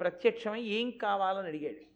ప్రత్యక్షమై ఏం కావాలని అడిగాడు.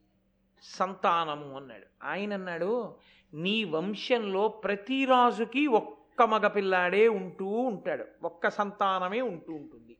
సంతానము అన్నాడు. ఆయన అన్నాడు నీ వంశంలో ప్రతి రాజుకి ఒక్క మగపిల్లాడే ఉంటూ ఉంటాడు. ఒక్క సంతానమే ఉంటూ ఉంటుంది.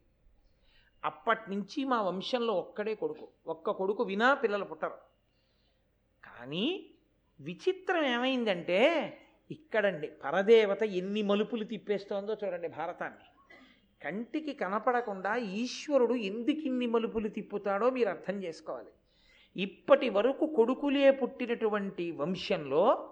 అప్పటి నుంచి మా వంశంలో ఒక్కడే కొడుకు. ఒక్క కొడుకు వినా పిల్లలు పుట్టరు. కానీ విచిత్రం ఏమైందంటే ఇక్కడండి పరదేవత ఎన్ని మలుపులు తిప్పేస్తోందో చూడండి భారతాన్ని. కంటికి కనపడకుండా ఈశ్వరుడు ఎందుకిన్ని మలుపులు తిప్పుతాడో మీరు అర్థం చేసుకోవాలి. ఇప్పటి వరకు కొడుకులే పుట్టినటువంటి వంశంలో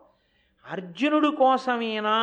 అర్జునుడు కోసమేనా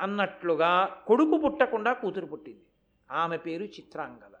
అన్నట్లుగా కొడుకు పుట్టకుండా కూతురు పుట్టింది. ఆమె పేరు చిత్రాంగద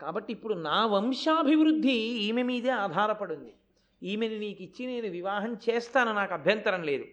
కాబట్టి ఇప్పుడు నా వంశాభివృద్ధి ఈమె మీదే ఆధారపడింది. ఈమెని నీకు ఇచ్చి నేను వివాహం చేస్తాను నాకు అభ్యంతరం లేదు.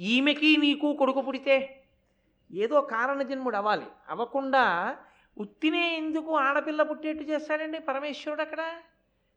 ఈమెకి నీకు కొడుకు పుడితే ఏదో కారణజన్ముడు అవ్వాలి. అవ్వకుండా ఉత్తినే ఎందుకు ఆడపిల్ల పుట్టేట్టు చేస్తాడండి పరమేశ్వరుడు అక్కడ?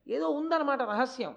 ఏదో ఉందన్నమాట రహస్యం.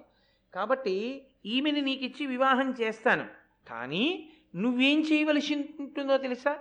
కాబట్టి ఈమెని నీకు ఇచ్చి వివాహం చేస్తాను. కానీ నువ్వేం చేయవలసి ఉంటుందో తెలుసా?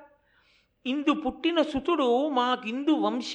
ఇందు పుట్టిన సుతుడు మాకిందు వంశ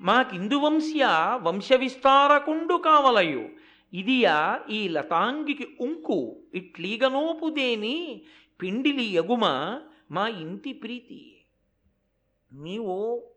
మాకిందు వంశ్య వంశ విస్తారకుండు కావలయు. ఇదియా ఈ లతాంగికి ఉంకు ఇట్లీగనోపుదేని పిండిలి ఎగుమ మా ఇంటి ప్రీతి. నీవు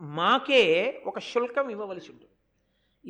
మాకే ఒక శుల్కం ఇవ్వవలసి ఉంటుంది.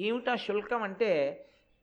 ఏమిటా శుల్కం అంటే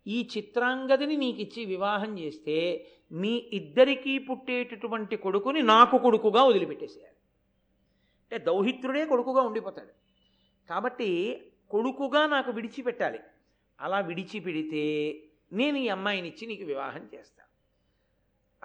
ఈ చిత్రాంగదిని నీకు ఇచ్చి వివాహం చేస్తే మీ ఇద్దరికీ పుట్టేటటువంటి కొడుకుని నాకు కొడుకుగా వదిలిపెట్టేసేయాలి. అంటే దౌహిత్రుడే కొడుకుగా ఉండిపోతాడు. కాబట్టి కొడుకుగా నాకు విడిచిపెట్టాలి. అలా విడిచిపెడితే నేను ఈ అమ్మాయిని ఇచ్చి నీకు వివాహం చేస్తాను.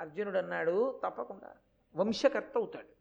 అర్జునుడు అన్నాడు తప్పకుండా. వంశకర్త అవుతాడు.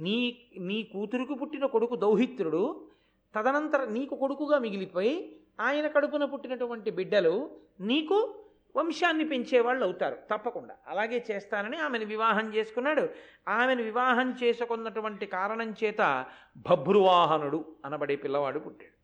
నీ నీ కూతురుకు పుట్టిన కొడుకు దౌహిత్రుడు తదనంతరం నీకు కొడుకుగా మిగిలిపోయి ఆయన కడుపున పుట్టినటువంటి బిడ్డలు నీకు వంశాన్ని పెంచేవాళ్ళు అవుతారు తప్పకుండా. అలాగే చేస్తానని ఆమెను వివాహం చేసుకున్నాడు. ఆమెను వివాహం చేసుకున్నటువంటి కారణం చేత భభ్రువాహనుడు అనబడే పిల్లవాడు పుట్టాడు.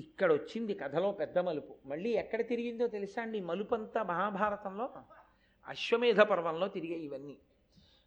ఇక్కడ వచ్చింది కథలో పెద్ద మలుపు. మళ్ళీ ఎక్కడ తిరిగిందో తెలుసా అండి? మలుపంతా మహాభారతంలో అశ్వమేధ పర్వంలో తిరిగే ఇవన్నీ.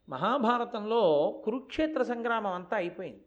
మహాభారతంలో కురుక్షేత్ర సంగ్రామం అంతా అయిపోయింది.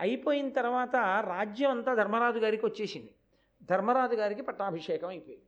అయిపోయిన తర్వాత రాజ్యం అంతా ధర్మరాజు గారికి వచ్చేసింది. ధర్మరాజు గారికి పట్టాభిషేకం అయిపోయింది.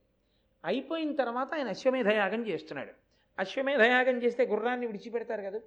అయిపోయిన తర్వాత ఆయన అశ్వమేధయాగం చేస్తున్నాడు. అశ్వమేధయాగం చేస్తే గుర్రాన్ని విడిచిపెడతారు కదా.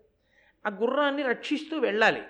ఆ గుర్రాన్ని రక్షిస్తూ వెళ్ళాలి.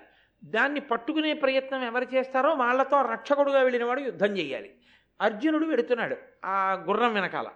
దాన్ని పట్టుకునే ప్రయత్నం ఎవరు చేస్తారో వాళ్ళతో రక్షకుడుగా వెళ్ళినవాడు యుద్ధం చేయాలి. అర్జునుడు వెడుతున్నాడు ఆ గుర్రం వెనకాల.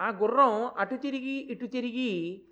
ఆ గుర్రం అటు తిరిగి ఇటు తిరిగి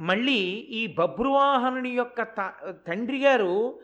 మళ్ళీ ఈ బభ్రువాహనుడి యొక్క తా తండ్రి గారు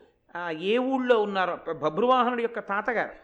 ఏ ఊళ్ళో ఉన్నారో బభ్రువాహనుడి యొక్క తాతగారు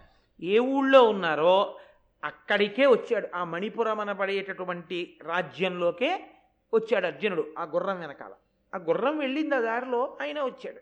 ఏ ఊళ్ళో ఉన్నారో అక్కడికే వచ్చాడు. ఆ మణిపురం అనబడేటటువంటి రాజ్యంలోకే వచ్చాడు అర్జునుడు ఆ గుర్రం వెనకాల. ఆ గుర్రం వెళ్ళింది ఆ దారిలో ఆయన వచ్చాడు.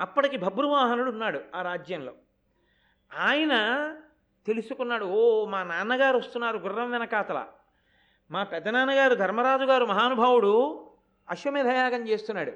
అప్పటికి బభ్రువాహనుడు ఉన్నాడు ఆ రాజ్యంలో. ఆయన తెలుసుకున్నాడు ఓ మా నాన్నగారు వస్తున్నారు గుర్రం వెనకాతల. మా పెద్దనాన్నగారు ధర్మరాజు గారు మహానుభావుడు అశ్వమేధయాగం చేస్తున్నాడు.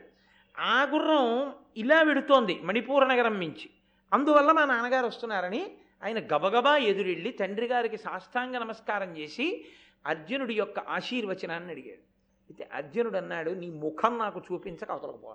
ఆ గుర్రం ఇలా విడుతోంది మణిపూర నగరం మించి అందువల్ల మా నాన్నగారు వస్తున్నారని ఆయన గబగబా ఎదురెళ్ళి తండ్రి గారికి సాష్టాంగ నమస్కారం చేసి అర్జునుడి యొక్క ఆశీర్వచనాన్ని అడిగాడు. అయితే అర్జునుడు అన్నాడు నీ ముఖం నాకు చూపించక అవతలకు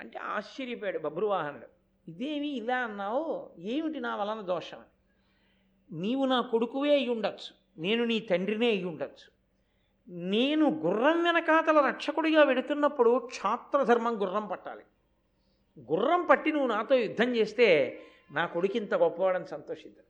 అంటే ఆశ్చర్యపోయాడు బబ్రువాహనుడు ఇదేమి ఇలా అన్నావు? ఏమిటి నా వలన దోషం? నీవు నా కొడుకువే అయి ఉండొచ్చు నేను నీ తండ్రినే అయి ఉండొచ్చు. నేను గుర్రం వెనకాతల రక్షకుడిగా వెడుతున్నప్పుడు క్షాత్రధర్మం గుర్రం పట్టాలి. గుర్రం పట్టి నువ్వు నాతో యుద్ధం చేస్తే నా కొడుకు ఇంత గొప్పవాడని సంతోషిద్దాం.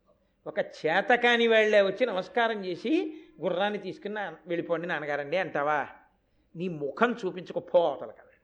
ఒక చేతకాని వాళ్ళే వచ్చి నమస్కారం చేసి గుర్రాన్ని తీసుకుని వెళ్ళిపోండి నాన్నగారండి అంటావా? నీ ముఖం చూపించకపో అవతల కదా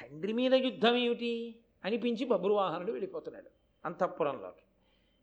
తండ్రి మీద యుద్ధం ఏమిటి? అనిపించి బబ్రువాహనుడు వెళ్ళిపోతున్నాడు అంతఃపురంలోకి.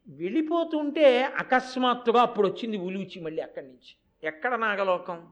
వెళ్ళిపోతుంటే అకస్మాత్తుగా అప్పుడు వచ్చింది ఉలూచి మళ్ళీ అక్కడి నుంచి. ఎక్కడ నాగలోకం?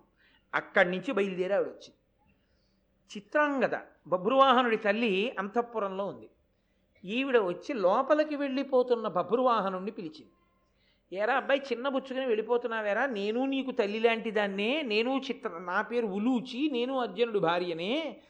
అక్కడి నుంచి బయలుదేరి ఆవిడ వచ్చింది చిత్రాంగద బభ్రువాహనుడి తల్లి అంతఃపురంలో ఉంది. ఈవిడ వచ్చి లోపలికి వెళ్ళిపోతున్న బభ్రువాహనుడిని పిలిచింది. ఏరా అబ్బాయి చిన్న బుచ్చుకుని వెళ్ళిపోతున్నావేరా? నేను నీకు తల్లి లాంటి దాన్నే నేను చిత్ర నా పేరు ఉలూచి నేను అర్జునుడి భార్యనే.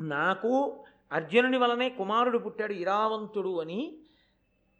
నాకు అర్జునుడి వలనే కుమారుడు పుట్టాడు ఇరావంతుడు అని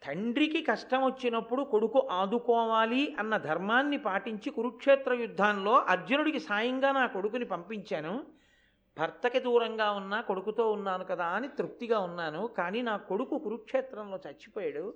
తండ్రికి కష్టం వచ్చినప్పుడు కొడుకు ఆదుకోవాలి అన్న ధర్మాన్ని పాటించి కురుక్షేత్ర యుద్ధంలో అర్జునుడికి సాయంగా నా కొడుకుని పంపించాను. భర్తకి దూరంగా ఉన్నా కొడుకుతో ఉన్నాను కదా అని తృప్తిగా ఉన్నాను. కానీ నా కొడుకు కురుక్షేత్రంలో చచ్చిపోయాడు.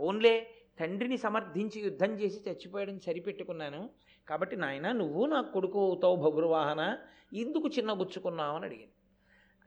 పోన్లే తండ్రిని సమర్థించి యుద్ధం చేసి చచ్చిపోయాడని సరిపెట్టుకున్నాను. కాబట్టి నాయన నువ్వు నా కొడుకు అవుతావు భగురువాహన ఎందుకు చిన్నబుచ్చుకున్నావు అని అడిగింది.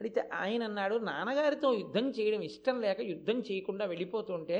అడిగితే ఆయన అన్నాడు నాన్నగారితో యుద్ధం చేయడం ఇష్టం లేక యుద్ధం చేయకుండా వెళ్ళిపోతుంటే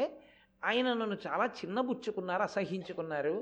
ఆయన నన్ను చాలా చిన్నబుచ్చుకున్నారు అసహించుకున్నారు.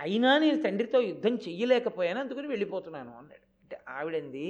అయినా నేను తండ్రితో యుద్ధం చెయ్యలేకపోయాను అందుకని వెళ్ళిపోతున్నాను అన్నాడు. అంటే ఆవిడంది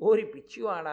ఓరి పిచ్చివాడ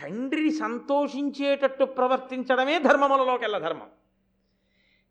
తండ్రిని సంతోషించేటట్టు ప్రవర్తించడమే ధర్మములలోకెళ్ళ ధర్మం.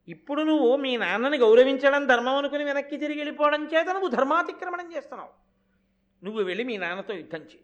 ఇప్పుడు నువ్వు మీ నాన్నని గౌరవించడం ధర్మం అనుకుని వెనక్కి తిరిగి వెళ్ళిపోవడం చేత నువ్వు ధర్మాతిక్రమణం చేస్తున్నావు. నువ్వు వెళ్ళి మీ నాన్నతో యుద్ధం చేయి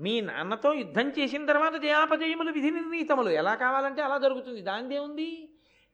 మీ నాన్నతో యుద్ధం చేసిన తర్వాత జయాపజయములు విధి నిర్ణీతములు ఎలా కావాలంటే అలా జరుగుతుంది. దానిదే ఉంది.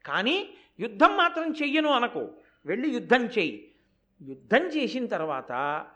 కానీ యుద్ధం మాత్రం చెయ్యను అనకు. వెళ్ళి యుద్ధం చెయ్యి. యుద్ధం చేసిన తర్వాత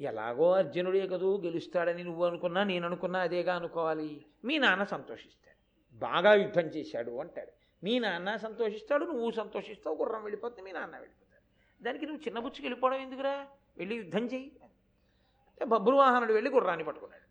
ఎలాగో అర్జునుడే కదూ గెలుస్తాడని నువ్వు అనుకున్నా నేను అనుకున్నా అదేగా అనుకోవాలి. మీ నాన్న సంతోషిస్తాడు. బాగా యుద్ధం చేశాడు అంటాడు. మీ నాన్న సంతోషిస్తాడు నువ్వు సంతోషిస్తావు గుర్రం వెళ్ళిపోతుంది మీ నాన్న వెళ్ళిపోతాడు. దానికి నువ్వు చిన్నబుచ్చుకి వెళ్ళిపోవడం ఎందుకురా? వెళ్ళి యుద్ధం చెయ్యి. అంటే బబ్రువాహనుడు వెళ్ళి గుర్రాన్ని పట్టుకున్నాడు.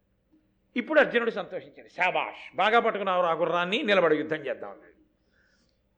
ఇప్పుడు అర్జునుడు సంతోషించాడు శాబాష్ బాగా పట్టుకున్నావు ఆ గుర్రాన్ని నిలబడి యుద్ధం చేద్దాం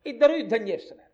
ఇద్దరు యుద్ధం చేస్తున్నారు.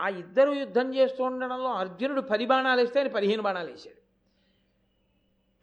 ఆ ఇద్దరు యుద్ధం చేస్తూ ఉండడంలో అర్జునుడు పది బాణాలు వేస్తే ఆయన పదిహేను బాణాలు వేశాడు.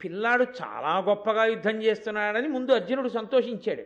పిల్లాడు చాలా గొప్పగా యుద్ధం చేస్తున్నాడని ముందు అర్జునుడు సంతోషించాడు.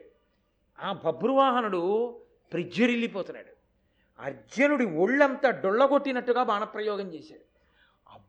ఆ బభ్రువాహనుడు ప్రిజ్జరిల్లిపోతున్నాడు అర్జునుడి ఒళ్ళంతా డొళ్ళగొట్టినట్టుగా బాణప్రయోగం చేశాడు.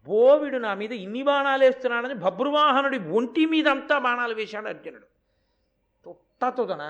అబ్బో వీడు నా మీద ఇన్ని బాణాలు వేస్తున్నాడని భబ్రువాహనుడి ఒంటి మీద అంతా బాణాలు వేశాడు అర్జునుడు. తుట్టతుదన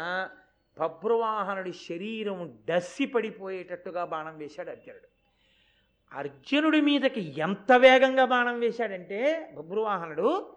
భబ్రువాహనుడి శరీరం డస్సి పడిపోయేటట్టుగా బాణం వేశాడు అర్జునుడు. అర్జునుడి మీదకి ఎంత వేగంగా బాణం వేశాడంటే భబ్రువాహనుడు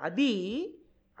అది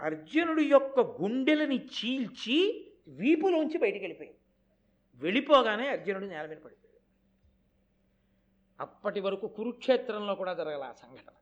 అర్జునుడి యొక్క గుండెలని చీల్చి వీపులోంచి బయటికి వెళ్ళిపోయింది. వెళ్ళిపోగానే అర్జునుడు నేల మీద పడిపోయాడు. అప్పటి వరకు కురుక్షేత్రంలో కూడా జరగల ఆ సంఘటన.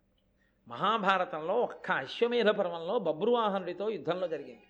మహాభారతంలో ఒక్క అశ్వమేధ పర్వంలో బబ్రువాహనుడితో యుద్ధంలో జరిగింది.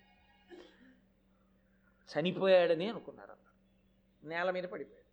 చనిపోయాడని అనుకున్నారు నేల మీద పడిపోయాడు.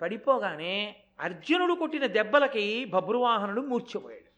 పడిపోగానే అర్జునుడు కొట్టిన దెబ్బలకి బబ్రువాహనుడు మూర్చిపోయాడు.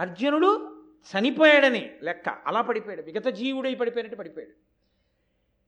అర్జునుడు చనిపోయాడని లెక్క అలా పడిపోయాడు. విగత జీవుడై పడిపోయినట్టు పడిపోయాడు.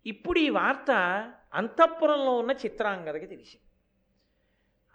ఇప్పుడు ఈ వార్త అంతఃపురంలో ఉన్న చిత్రాంగదకి తెలిసింది.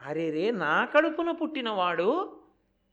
అరే రే నా కడుపున పుట్టినవాడు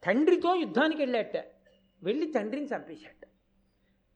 తండ్రితో యుద్ధానికి వెళ్ళాట. వెళ్ళి తండ్రిని చంపేశాట.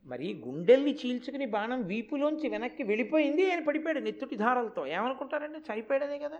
మరి గుండెల్ని చీల్చుకుని బాణం వీపులోంచి వెనక్కి వెళ్ళిపోయింది ఆయన పడిపోయాడు నెత్తుటి ధారలతో. ఏమనుకుంటారంటే చనిపోయాడనే కదా?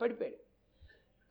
పడిపోయాడు.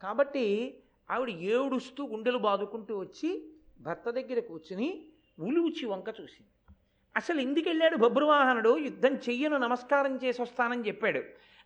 కాబట్టి ఆవిడ ఏడుస్తూ గుండెలు బాదుకుంటూ వచ్చి భర్త దగ్గర కూర్చుని ఉలుచి వంక చూసింది. అసలు ఎందుకు వెళ్ళాడు బబ్రువాహనుడు యుద్ధం చెయ్యను నమస్కారం చేసి వస్తానని చెప్పాడు.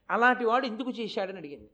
అలాంటి వాడు ఎందుకు చేశాడని అడిగింది.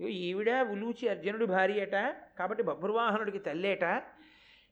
ఈవిడ ఉలూచి అర్జునుడి భార్య కాబట్టి బబ్రువాహనుడికి తల్లేట.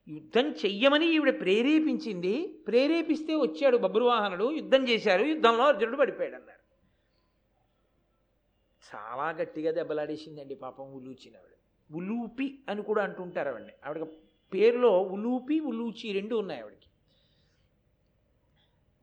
యుద్ధం చెయ్యమని ఈవిడ ప్రేరేపించింది. ప్రేరేపిస్తే వచ్చాడు బబ్రువాహనుడు యుద్ధం చేశారు యుద్ధంలో అర్జునుడు పడిపోయాడు అన్నారు చాలా గట్టిగా దెబ్బలాడేసిందండి పాపం ఉలూచిన ఆవిడ ఉలూపి అని కూడా అంటుంటారు ఆవిడని. ఆవిడ పేరులో ఉలూపి ఉలూచి రెండు ఉన్నాయి ఆవిడకి.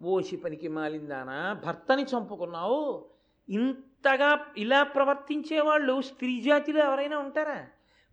ఓసి పనికి మాలిందానా భర్తని చంపుకున్నావు ఇంతగా ఇలా ప్రవర్తించే వాళ్ళు స్త్రీ జాతిలో ఎవరైనా ఉంటారా?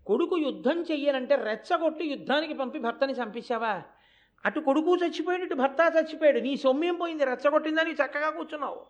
కొడుకు యుద్ధం చెయ్యాలంటే రెచ్చగొట్టి యుద్ధానికి పంపి భర్తని చంపేశావా? అటు కొడుకు చచ్చిపోయాడు ఇటు భర్త చచ్చిపోయాడు. నీ సొమ్మేం పోయింది రెచ్చగొట్టిందని చక్కగా కూర్చున్నావు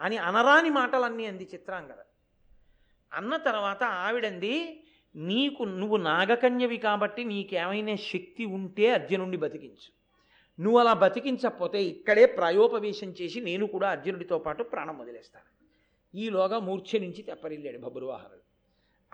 అని అనరాని మాటలన్నీ అంది చిత్రాంగద. అన్న తర్వాత ఆవిడంది నీకు నువ్వు నాగకన్యవి కాబట్టి నీకేమైనా శక్తి ఉంటే అర్జునుడిని బతికించు. నువ్వు అలా బతికించకపోతే ఇక్కడే ప్రాయోపవేశం చేసి నేను కూడా అర్జునుడితో పాటు ప్రాణం వదిలేస్తాను. ఈలోగా మూర్ఛ నుంచి తెప్పరిల్లాడు బబ్రువాహనుడు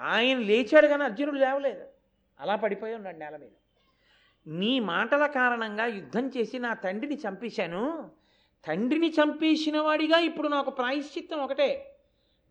ఆయన లేచాడు కానీ అర్జునుడు లేవలేదు. అలా పడిపోయి ఉన్నాడు నేల మీద. నీ మాటల కారణంగా యుద్ధం చేసి నా తండ్రిని చంపేశాను. తండ్రిని చంపేసిన వాడిగా ఇప్పుడు నాకు ప్రాయశ్చిత్తం ఒకటే.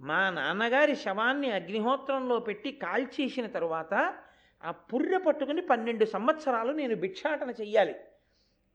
మా నాన్నగారి శవాన్ని అగ్నిహోత్రంలో పెట్టి కాల్చేసిన తరువాత ఆ పుర్రె పట్టుకుని పన్నెండు సంవత్సరాలు నేను భిక్షాటన చెయ్యాలి.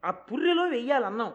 ఆ పుర్రెలో వెయ్యాలన్నాం.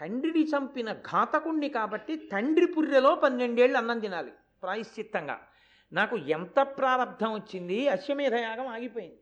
తండ్రిని చంపిన ఘాతకుణ్ణి కాబట్టి తండ్రి పుర్రెలో పన్నెండేళ్ళు అన్నం తినాలి ప్రాయశ్చిత్తంగా. నాకు ఎంత ప్రారంధం వచ్చింది? అశ్వమేధ యాగం ఆగిపోయింది.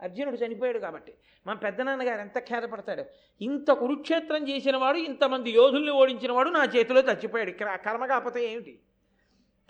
అర్జునుడు చనిపోయాడు కాబట్టి. మా పెద్దనాన్నగారు ఎంత ఖేదపడతాడు? ఇంత కురుక్షేత్రం చేసినవాడు ఇంతమంది యోధుల్ని ఓడించినవాడు నా చేతిలో చచ్చిపోయాడు. ఇక్కడ కర్మ కాకపోతే ఏమిటి?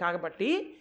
కాబట్టి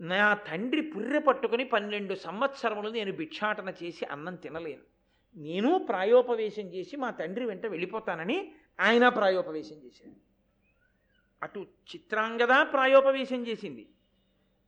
నా తండ్రి పుర్రె పట్టుకుని పన్నెండు సంవత్సరములు నేను భిక్షాటన చేసి అన్నం తినలేను. నేను ప్రాయోపవేశం చేసి మా తండ్రి వెంట వెళ్ళిపోతానని ఆయన ప్రాయోపవేశం చేశాడు. అటు చిత్రాంగద ప్రాయోపవేశం చేసింది.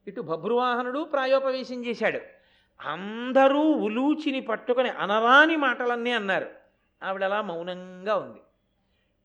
ఇటు బభ్రువాహనుడు ప్రాయోపవేశం చేశాడు. అందరూ ఉలూచిని పట్టుకొని అనరాని మాటలన్నీ అన్నారు. ఆవిడ అలా మౌనంగా ఉంది.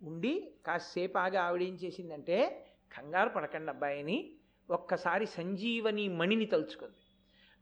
ఉండి కాసేపు ఆగి ఆవిడ ఏం చేసిందంటే కంగారు పడకండి అబ్బాయిని ఒక్కసారి సంజీవని మణిని తలుచుకుంది.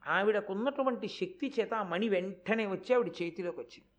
ఆవిడకున్నటువంటి శక్తి చేత ఆ మణి వెంటనే వచ్చి ఆవిడ చేతిలోకి వచ్చింది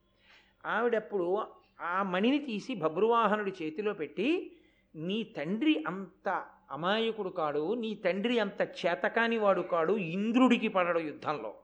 ఆవిడప్పుడు ఆ మణిని తీసి బబ్రువాహనుడి చేతిలో పెట్టి నీ తండ్రి అంత అమాయకుడు కాడు నీ తండ్రి అంత చేతకాని వాడు కాడు ఇంద్రుడికి పడడు యుద్ధంలో.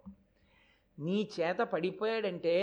నీ చేత పడిపోయాడంటే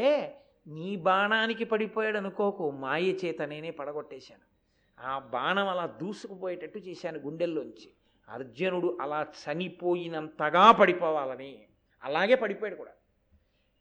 నీ బాణానికి పడిపోయాడు అనుకోకు మాయ చేత నేనే పడగొట్టేశాను. ఆ బాణం అలా దూసుకుపోయేటట్టు చేశాను గుండెల్లోంచి. అర్జునుడు అలా చనిపోయినంతగా పడిపోవాలని. అలాగే పడిపోయాడు కూడా.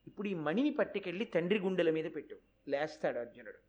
ఇప్పుడు ఈ మణిని పట్టుకెళ్ళి తండ్రి గుండెల మీద పెట్టు. లేస్తాడు అర్జునుడు.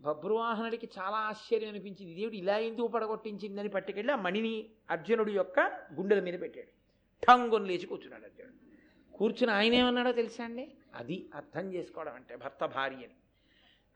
బభ్రువాహనుడికి చాలా ఆశ్చర్యం అనిపించింది. దేవుడు ఇలా ఎందుకు పడగొట్టించిందని పట్టుకెళ్ళి ఆ మణిని అర్జునుడి యొక్క గుండెల మీద పెట్టాడు. ఠంగుని లేచి కూర్చున్నాడు అర్జునుడు. కూర్చుని ఆయన ఏమన్నాడో తెలుసా అండి? అది అర్థం చేసుకోవడం అంటే భర్త భార్యని.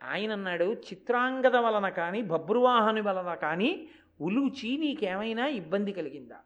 ఆయన అన్నాడు చిత్రాంగద వలన కానీ బభ్రువాహను వలన కానీ ఉలుచి నీకేమైనా ఇబ్బంది కలిగిందా?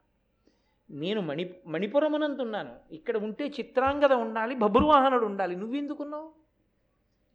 నేను మణి మణిపురమునంతున్నాను ఇక్కడ ఉంటే చిత్రాంగద ఉండాలి బభ్రువాహనుడు ఉండాలి. నువ్వెందుకున్నావు?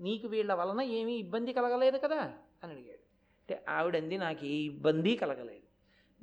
నీకు వీళ్ళ వలన ఏమీ ఇబ్బంది కలగలేదు కదా? అని అడిగాడు. అంటే ఆవిడంది నాకు ఏ ఇబ్బంది కలగలేదు.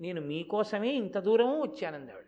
నేను మీకోసమే ఇంత దూరము వచ్చానంది ఆవిడ.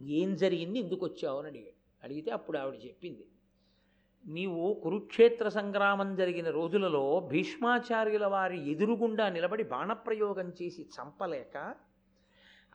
ఏం జరిగింది? ఎందుకు వచ్చావు? అని అడిగాడు. అడిగితే అప్పుడు ఆవిడ చెప్పింది నీవు కురుక్షేత్ర సంగ్రామం జరిగిన రోజులలో భీష్మాచార్యుల వారి ఎదురుగుండా నిలబడి బాణప్రయోగం చేసి చంపలేక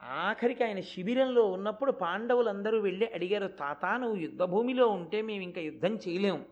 ఆఖరికి ఆయన శిబిరంలో ఉన్నప్పుడు పాండవులందరూ వెళ్ళి అడిగారు తాత నువ్వు యుద్ధభూమిలో ఉంటే మేము ఇంకా యుద్ధం చేయలేం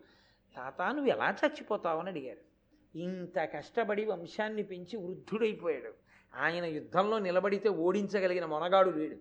తాత నువ్వు ఎలా చచ్చిపోతావు అని అడిగారు ఇంత కష్టపడి వంశాన్ని పెంచి వృద్ధుడైపోయాడు. ఆయన యుద్ధంలో నిలబడితే ఓడించగలిగిన మొనగాడు లేడు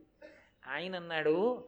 ఆయన అన్నాడు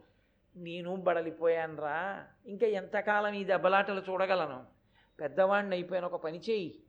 నేను బడలిపోయానురా. ఇంకా ఎంతకాలం ఈ దెబ్బలాటలు చూడగలను? పెద్దవాడిని అయిపోయిన ఒక పని చేయి.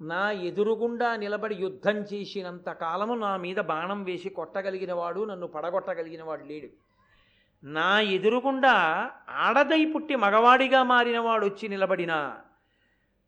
నా ఎదురుగుండా నిలబడి యుద్ధం చేసినంత కాలము నా మీద బాణం వేసి కొట్టగలిగిన వాడు నన్ను పడగొట్టగలిగిన వాడు లేడు. నా ఎదురుగుండా ఆడదై పుట్టి మగవాడిగా మారినవాడు వచ్చి నిలబడినా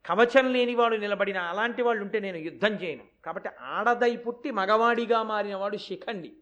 కవచం లేనివాడు నిలబడిన అలాంటి వాళ్ళు ఉంటే నేను యుద్ధం చేయను. కాబట్టి ఆడదై పుట్టి మగవాడిగా మారినవాడు శిఖండి.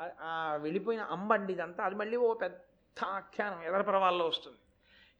ఆ- వెళ్ళిపోయిన అంబండి ఇదంతా అది మళ్ళీ ఓ పెద్ద ఆఖ్యానం ఎదరపరవాల్లో వస్తుంది.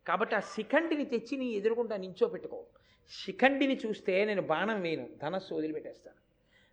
కాబట్టి ఆ శిఖండిని తెచ్చి నీ ఎదురుకుండా నించో పెట్టుకో శిఖండిని చూస్తే నేను బాణం వేయను ధనస్సు వదిలిపెట్టేస్తాను.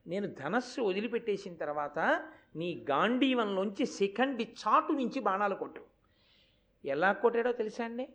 నేను ధనస్సు వదిలిపెట్టేసిన తర్వాత నీ గాంధీవంలోంచి శిఖండి చాటు నుంచి బాణాలు కొట్టు. ఎలా కొట్టాడో తెలుసా అండి?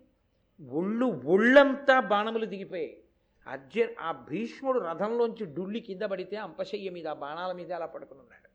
ఒళ్ళు ఒళ్ళంతా బాణములు దిగిపోయాయి. అర్జున్ ఆ భీష్ముడు రథంలోంచి డుళ్ళి కింద పడితే అంపశయ్య మీద బాణాల మీద అలా పడుకుని ఉన్నాడు.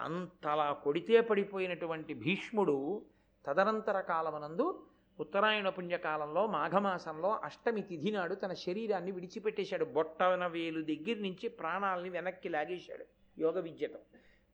అంతలా కొడితే పడిపోయినటువంటి భీష్ముడు తదనంతర కాలమనందు ఉత్తరాయణ పుణ్యకాలంలో మాఘమాసంలో అష్టమి తిథి నాడు తన శరీరాన్ని విడిచిపెట్టేశాడు. బొట్టన వేలు దగ్గర నుంచి ప్రాణాలని వెనక్కి లాగేశాడు. యోగ విద్యతో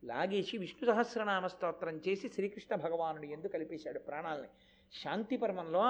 లాగేసి విష్ణు సహస్రనామ స్తోత్రం చేసి శ్రీకృష్ణ భగవానుడు ఎందు కలిపేశాడు ప్రాణాలని. శాంతి పర్వంలో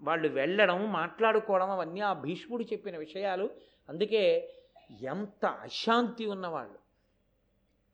వాళ్ళు వెళ్ళడం మాట్లాడుకోవడం అవన్నీ ఆ భీష్ముడు చెప్పిన విషయాలు. అందుకే ఎంత అశాంతి ఉన్నవాళ్ళు.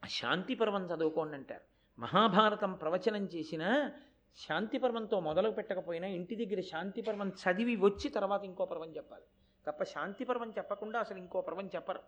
ఆ పర్వం చదువుకోండి అంటారు. మహాభారతం ప్రవచనం చేసిన శాంతిపర్వంతో మొదలు పెట్టకపోయినా ఇంటి దగ్గర శాంతిపర్వం చదివి వచ్చి తర్వాత ఇంకో పర్వం చెప్పాలి. తప్ప శాంతిపర్వం చెప్పకుండా అసలు ఇంకో పర్వం చెప్పరు.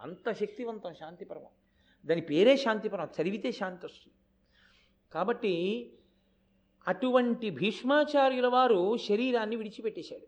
అంత శక్తివంతం శాంతిపర్వం. దాని పేరే శాంతిపర్వం చదివితే శాంతి వస్తుంది. కాబట్టి అటువంటి భీష్మాచార్యుల వారు శరీరాన్ని విడిచిపెట్టేశాడు.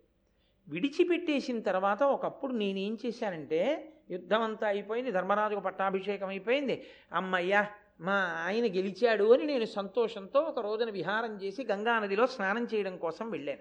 విడిచిపెట్టేసిన తర్వాత ఒకప్పుడు నేనేం చేశానంటే యుద్ధం అంతా అయిపోయింది ధర్మరాజుకు పట్టాభిషేకం అయిపోయింది. అమ్మయ్యా మా ఆయన గెలిచాడు అని నేను సంతోషంతో ఒక రోజున విహారం చేసి గంగానదిలో స్నానం చేయడం కోసం వెళ్ళాను.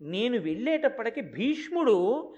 నేను వెళ్ళేటప్పటికి భీష్ముడు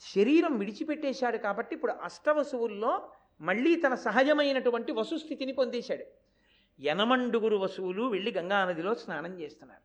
శరీరం విడిచిపెట్టేశాడు కాబట్టి ఇప్పుడు అష్టవసువుల్లో మళ్ళీ తన సహజమైనటువంటి వసుస్థితిని పొందేశాడు. యనమండుగురు వసువులు వెళ్ళి గంగానదిలో స్నానం చేస్తున్నారు.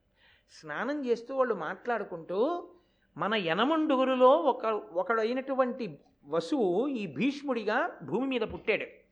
స్నానం చేస్తూ వాళ్ళు మాట్లాడుకుంటూ మన యనమండుగురులో ఒక ఒకడైనటువంటి వసువు ఈ భీష్ముడిగా భూమి మీద పుట్టాడు.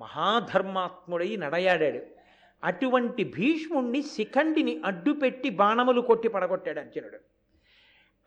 మహాధర్మాత్ముడై నడయాడాడు. అటువంటి భీష్ముణ్ణి శిఖండిని అడ్డుపెట్టి బాణములు కొట్టి పడగొట్టాడు అర్జునుడు.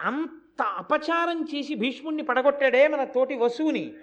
అంత అపచారం చేసి భీష్ముణ్ణి పడగొట్టాడే మన తోటి వసువుని.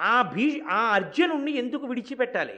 ఆ భీ ఆ అర్జునుణ్ణి ఎందుకు విడిచిపెట్టాలి?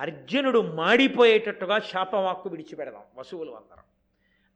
అర్జునుడు మాడిపోయేటట్టుగా శాపవాక్కు విడిచిపెడదాం వసువులు అందరం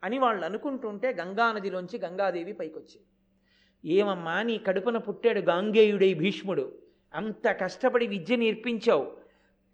అని వాళ్ళు అనుకుంటుంటే గంగానదిలోంచి గంగాదేవి పైకొచ్చింది. ఏమమ్మా నీ కడుపున పుట్టాడు గాంగేయుడై భీష్ముడు. అంత కష్టపడి విద్య నేర్పించావు.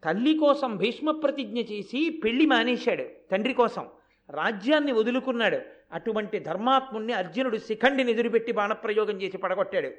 తల్లి కోసం భీష్మ ప్రతిజ్ఞ చేసి పెళ్ళి మానేశాడు తండ్రి కోసం. రాజ్యాన్ని వదులుకున్నాడు. అటువంటి ధర్మాత్ముణ్ణి అర్జునుడు శిఖండిని ఎదురుపెట్టి బాణప్రయోగం చేసి పడగొట్టాడు.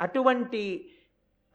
అటువంటి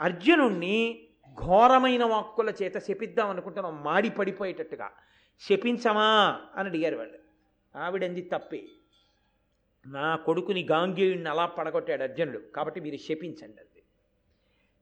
అర్జునుణ్ణి ఘోరమైన వాక్కుల చేత శపిద్దాం అనుకుంటున్నాం. మాడి పడిపోయేటట్టుగా. శపించమా అని అడిగారు వాళ్ళు. ఆవిడంది తప్పే. నా కొడుకుని గాంగేయుడిని అలా పడగొట్టాడు అర్జునుడు. కాబట్టి మీరు శపించండి అంది.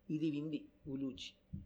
ఇది వింది ఉలూచి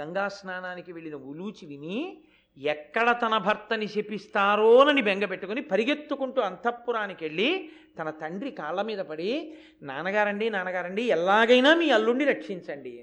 గంగా స్నానానికి వెళ్ళిన ఉలూచి విని ఎక్కడ తన భర్తని శపిస్తారోనని బెంగపెట్టుకుని పరిగెత్తుకుంటూ అంతఃపురానికి వెళ్ళి తన తండ్రి కాళ్ళ మీద పడి నాన్నగారండి నాన్నగారండి ఎలాగైనా మీ అల్లుండి రక్షించండి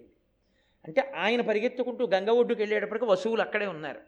అంటే ఆయన పరిగెత్తుకుంటూ గంగ ఒడ్డుకు వెళ్ళేటప్పటికి వసువులు అక్కడే ఉన్నారు.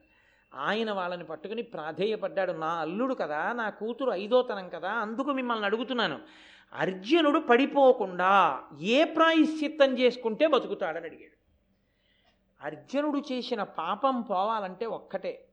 ఆయన వాళ్ళని పట్టుకుని ప్రాధేయపడ్డాడు నా అల్లుడు కదా నా కూతురు ఐదోతనం కదా అందుకు మిమ్మల్ని అడుగుతున్నాను. అర్జునుడు పడిపోకుండా ఏ ప్రాయశ్చిత్తం చేసుకుంటే బతుకుతాడని అడిగాడు. అర్జునుడు చేసిన పాపం పోవాలంటే ఒక్కటే.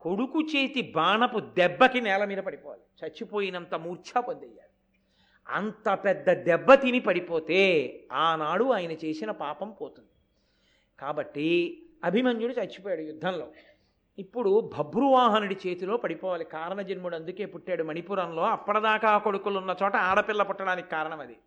కొడుకు చేతి బాణపు దెబ్బకి నేల మీద పడిపోవాలి. చచ్చిపోయినంత మూర్ఛా పొందేయాలి. అంత పెద్ద దెబ్బ తిని పడిపోతే ఆనాడు ఆయన చేసిన పాపం పోతుంది. కాబట్టి అభిమన్యుడు చచ్చిపోయాడు యుద్ధంలో. ఇప్పుడు భబ్రువాహనుడి చేతిలో పడిపోవాలి కారణజన్ముడు అందుకే పుట్టాడు మణిపురంలో. అప్పటిదాకా కొడుకులు ఉన్న చోట ఆడపిల్ల పుట్టడానికి కారణం అది.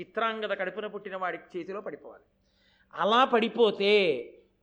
చిత్రాంగద కడుపున పుట్టిన వాడి చేతిలో పడిపోవాలి. అలా పడిపోతే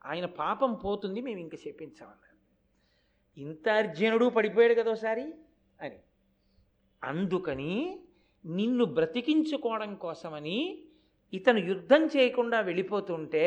ఆయన పాపం పోతుంది మేము ఇంక చెప్పించామన్నారు ఇంత అర్జునుడు పడిపోయాడు కదా ఒకసారి? అని. అందుకని నిన్ను బ్రతికించుకోవడం కోసమని ఇతను యుద్ధం చేయకుండా వెళ్ళిపోతుంటే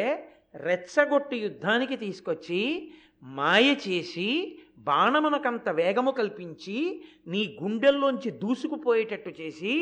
రెచ్చగొట్టి యుద్ధానికి తీసుకొచ్చి మాయ చేసి బాణమునకంత వేగము కల్పించి నీ గుండెల్లోంచి దూసుకుపోయేటట్టు చేసి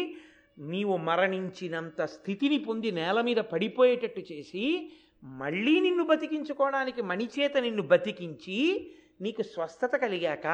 నీవు మరణించినంత స్థితిని పొంది నేల మీద పడిపోయేటట్టు చేసి మళ్ళీ నిన్ను బతికించుకోవడానికి మణిచేత నిన్ను బతికించి నీకు స్వస్థత కలిగాక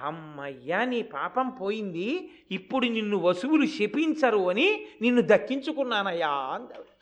అమ్మయ్యా నీ పాపం పోయింది. ఇప్పుడు నిన్ను వసువులు శపించరు అని నిన్ను దక్కించుకున్నానయ్యా అందాడు.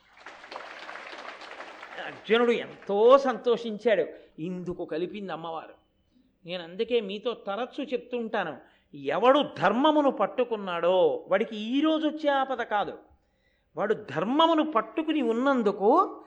అర్జునుడు ఎంతో సంతోషించాడు. ఇందుకు కలిపింది అమ్మవారు. నేను అందుకే మీతో తరచు చెప్తుంటాను. ఎవడు ధర్మమును పట్టుకున్నాడో వాడికి ఈరోజు వచ్చే ఆపద కాదు. వాడు ధర్మమును పట్టుకుని ఉన్నందుకు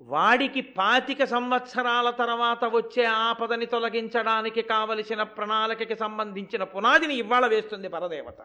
వాడికి పాతిక సంవత్సరాల తర్వాత వచ్చే ఆపదని తొలగించడానికి కావలసిన ప్రణాళికకి సంబంధించిన పునాదిని ఇవాళ వేస్తుంది పరదేవత.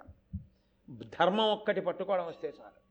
ధర్మం ఒక్కటి పట్టుకోవడం వస్తే చాలు.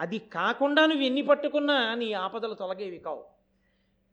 అది కాకుండా నువ్వు ఎన్ని పట్టుకున్నా నీ ఆపదలు తొలగేవి కావు.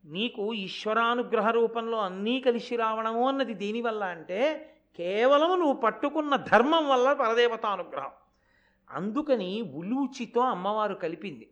నీకు ఈశ్వరానుగ్రహ రూపంలో అన్నీ కలిసి రావడము అన్నది దేనివల్ల అంటే కేవలం నువ్వు పట్టుకున్న ధర్మం వల్ల పరదేవతానుగ్రహం అందుకని ఉలూచితో అమ్మవారు కలిపింది.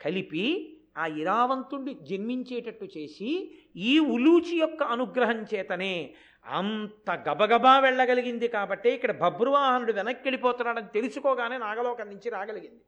కలిపి ఆ ఇరావంతుణ్ణి జన్మించేటట్టు చేసి ఈ ఉలూచి యొక్క అనుగ్రహం చేతనే అంత గబగబా వెళ్ళగలిగింది కాబట్టి ఇక్కడ బభ్రువాహనుడు వెనక్కి వెళ్ళిపోతున్నాడని తెలుసుకోగానే నాగలోకం నుంచి రాగలిగింది.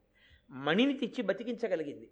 మణిని తెచ్చి బతికించగలిగింది.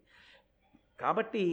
కాబట్టి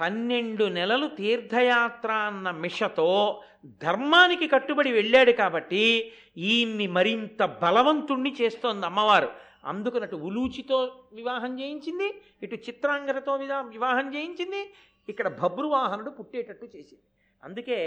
పన్నెండు నెలలు తీర్థయాత్ర అన్న మిషతో ధర్మానికి కట్టుబడి వెళ్ళాడు కాబట్టి ఈయన్ని మరింత బలవంతుణ్ణి చేస్తోంది అమ్మవారు. అందుకనటు ఉలూచితో వివాహం చేయించింది ఇటు చిత్రాంగరతో విదా వివాహం చేయించింది ఇక్కడ భబ్రువాహనుడు పుట్టేటట్టు చేసింది. అందుకే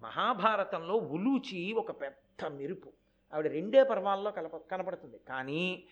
మహాభారతంలో ఉలూచి ఒక పెద్ద మెరుపు. ఆవిడ రెండే పర్వాల్లో కలప కనపడుతుంది. కానీ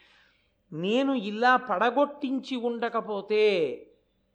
నేను ఇలా పడగొట్టించి ఉండకపోతే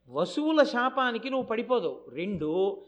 వసువుల శాపానికి నువ్వు పడిపోదు. రెండు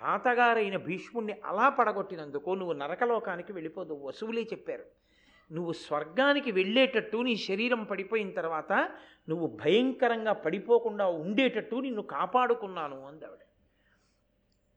తాతగారైన భీష్ముణ్ణి అలా పడగొట్టినందుకు నువ్వు నరకలోకానికి వెళ్ళిపోదు. వసువులే చెప్పారు. నువ్వు స్వర్గానికి వెళ్ళేటట్టు నీ శరీరం పడిపోయిన తర్వాత నువ్వు భయంకరంగా పడిపోకుండా ఉండేటట్టు నిన్ను కాపాడుకున్నాను అందావిడ.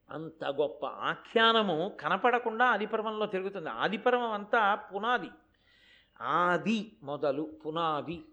అంత గొప్ప ఆఖ్యానము కనపడకుండా ఆదిపర్వంలో తిరుగుతుంది. ఆదిపర్వం అంతా పునాది. ఆది మొదలు పునాది.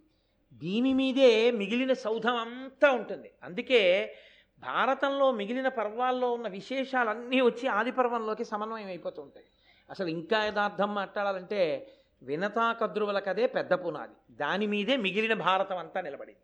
దీని మీదే మిగిలిన సౌధం అంతా ఉంటుంది. అందుకే భారతంలో మిగిలిన పర్వాల్లో ఉన్న విశేషాలన్నీ వచ్చి ఆది పర్వంలోకి సమన్వయం అయిపోతూ ఉంటాయి. అసలు ఇంకా యథార్థం మాట్లాడాలంటే వినతా కద్రువుల కదే పెద్ద పునాది. దాని మీదే మిగిలిన భారతం అంతా నిలబడింది.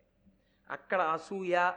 అక్కడ అసూయ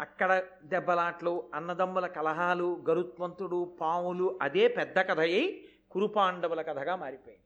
అక్కడ దెబ్బలాట్లు అన్నదమ్ముల కలహాలు గరుత్మంతుడు పాములు అదే పెద్ద కథ అయి కురుపాండవుల కథగా మారిపోయింది.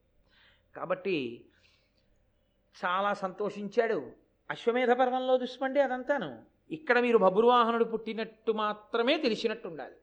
కాబట్టి చాలా సంతోషించాడు. అశ్వమేధ పర్వంలో చూసుకోండి అదంతాను. ఇక్కడ మీరు భబ్రువాహనుడు పుట్టినట్టు మాత్రమే తెలిసినట్టు ఉండాలి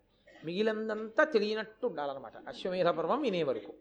మిగిలినంతా తెలియనట్టు ఉండాలన్నమాట అశ్వమేధ పర్వం వినే వరకు.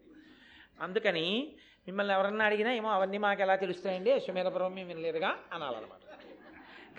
అందుకని మిమ్మల్ని ఎవరన్నా అడిగినా ఏమో అవన్నీ మాకు ఎలా తెలుస్తాయండి? అశ్వమేధ పర్వం మేము వినలేదుగా అనాలన్నమాట.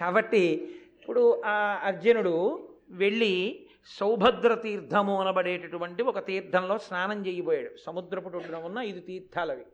కాబట్టి ఇప్పుడు ఆ అర్జునుడు వెళ్ళి సౌభద్ర తీర్థము అనబడేటటువంటి ఒక తీర్థంలో స్నానం చేయబోయాడు. సముద్రపు ఉన్న ఐదు తీర్థాలవి.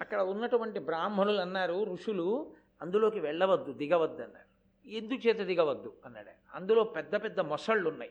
అక్కడ ఉన్నటువంటి బ్రాహ్మణులు అన్నారు ఋషులు అందులోకి వెళ్ళవద్దు దిగవద్దు అన్నారు. ఎందుచేత దిగవద్దు? అన్నాడు అందులో పెద్ద పెద్ద మొసళ్ళు ఉన్నాయి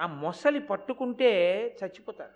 ఆ మొసలి పట్టుకుంటే చచ్చిపోతారు.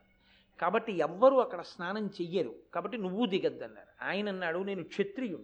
కాబట్టి ఎవ్వరూ అక్కడ స్నానం చెయ్యరు. కాబట్టి నువ్వు దిగద్దు అన్నారు. ఆయన అన్నాడు నేను క్షత్రియుడు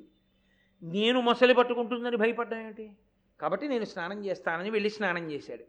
నేను మొసలి పట్టుకుంటుందని భయపడ్డా ఏంటి? కాబట్టి నేను స్నానం చేస్తానని వెళ్ళి స్నానం చేశాడు.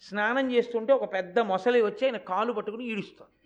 స్నానం చేస్తుంటే ఒక పెద్ద మొసలి వచ్చి ఆయన కాలు పట్టుకుని ఈడుస్తాడు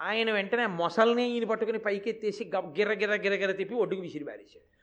ఆయన వెంటనే మొసల్ని ఈయన పట్టుకుని పైకెత్తేసి గబ్ గిర్ర గిర్ర తిప్పి ఒడ్డుకు విసిరి పారేశాడు.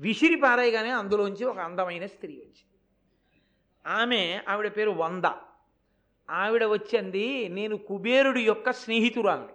విసిరి పారేయగానే అందులోంచి ఒక అందమైన స్త్రీ వచ్చింది. ఆమె ఆవిడ పేరు వంద. ఆవిడ వచ్చింది నేను కుబేరుడి యొక్క స్నేహితురాల్ని.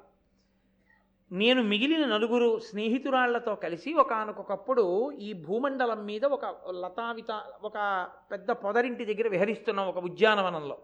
నేను మిగిలిన నలుగురు స్నేహితురాళ్ళతో కలిసి ఒకనకొకప్పుడు ఈ భూమండలం మీద ఒక లతావిత ఒక పెద్ద పొదరింటి దగ్గర విహరిస్తున్న ఒక ఉద్యానవనంలో.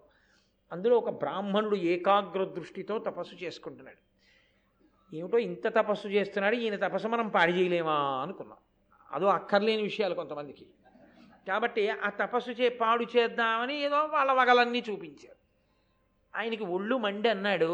అందులో ఒక బ్రాహ్మణుడు ఏకాగ్ర దృష్టితో తపస్సు చేసుకుంటున్నాడు. ఏమిటో ఇంత తపస్సు చేస్తున్నాడు ఈయన తపస్సు మనం పాడి చేయలేమా అనుకున్నాం. అదో అక్కర్లేని విషయాలు కొంతమందికి. కాబట్టి ఆ తపస్సు చే పాడు చేద్దామని ఏదో వాళ్ళ వగలన్నీ చూపించారు ఆయనకి ఒళ్ళు మండి అన్నాడు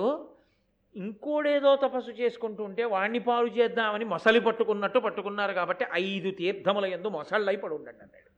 ఇంకోడేదో తపస్సు చేసుకుంటూ ఉంటే వాణ్ణి పాడు చేద్దామని మొసలి పట్టుకున్నట్టు పట్టుకున్నారు కాబట్టి ఐదు తీర్థముల ఎందు మొసళ్ళై పడి ఉండండి అన్నాడు.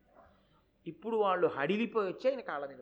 ఇప్పుడు వాళ్ళు హడిలిపోయి వచ్చి ఆయన కాళ్ళ మీద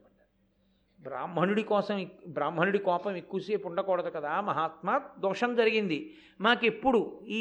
బ్రాహ్మణుడి కోసం బ్రాహ్మణుడి కోపం ఎక్కువసేపు ఉండకూడదు కదా మహాత్మా దోషం జరిగింది. మాకెప్పుడు ఈ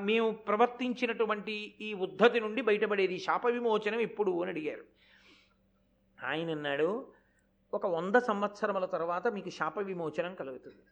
మేము ప్రవర్తించినటువంటి ఈ ఉద్ధతి నుండి బయటపడేది శాప విమోచనం ఎప్పుడు అని అడిగారు. ఆయన అన్నాడు ఒక వంద సంవత్సరముల తర్వాత మీకు శాప విమోచనం కలుగుతుంది.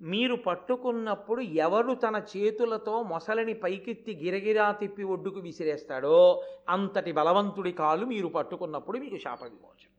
మీరు పట్టుకున్నప్పుడు ఎవరు తన చేతులతో మొసలిని పైకెత్తి గిరగిరా తిప్పి ఒడ్డుకు విసిరేస్తాడో అంతటి బలవంతుడి కాలు మీరు పట్టుకున్నప్పుడు మీకు శాప విమోచనం.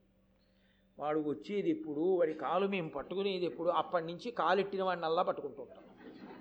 వాడు వచ్చేది ఎప్పుడు వాడి కాలు మేము పట్టుకునేది ఎప్పుడు అప్పటి నుంచి కాలెట్టిన వాడిని అల్లా పట్టుకుంటూ ఉంటాం.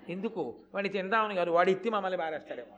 ఎందుకు? వాడిని తిందామని కాదు వాడు ఎత్తి మమ్మల్ని పారేస్తాడేమో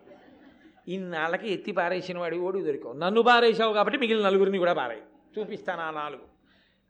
ఇన్నాళ్ళకి ఎత్తి పారేసిన వాడి ఓడి దొరికావు. నన్ను పారేసావు కాబట్టి మిగిలిన నలుగురిని కూడా పారాయి. చూపిస్తాను ఆ నాలుగు.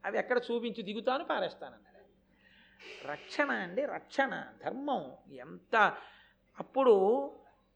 అవి ఎక్కడ చూపించి దిగుతాను పారేస్తానన్నాడు రక్షణ అండి రక్షణ ధర్మం ఎంత? అప్పుడు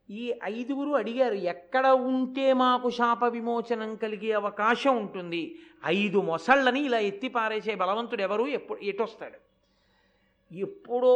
ఈ ఐదుగురు అడిగారు ఎక్కడ ఉంటే మాకు శాప విమోచనం కలిగే అవకాశం ఉంటుంది? ఐదు మొసళ్ళని ఇలా ఎత్తి పారేసే బలవంతుడు ఎవరు? ఎప్పుడు ఎటొస్తాడు? ఎప్పుడో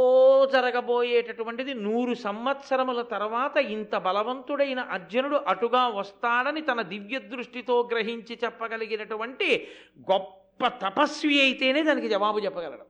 జరగబోయేటటువంటిది నూరు సంవత్సరముల తర్వాత ఇంత బలవంతుడైన అర్జునుడు అటుగా వస్తాడని తన దివ్య దృష్టితో గ్రహించి చెప్పగలిగినటువంటి గొప్ప తపస్వి అయితేనే దానికి జవాబు చెప్పగలడు.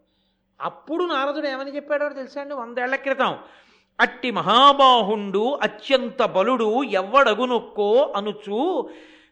అప్పుడు నారదుడు ఏమని చెప్పాడో తెలుసా అండి? వందేళ్ళ క్రితం. అట్టి మహాబాహుండు అత్యంత బలుడు ఎవ్వడగునొక్కో అనుచు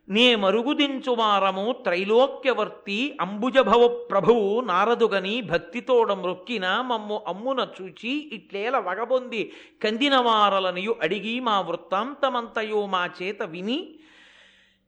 నే మరుగుదించువారము త్రైలోక్యవర్తి అంబుజభవ ప్రభువు నారదుగని భక్తితోడ రొక్కిన మమ్ము అమ్మున చూచి ఇట్లేల వగబొంది కందినవారలనియు అడిగి మా వృత్తాంతమంతయో మా చేత విని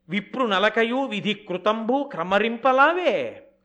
విప్రు నలకయు విధి కృతంబు క్రమరింపలావే.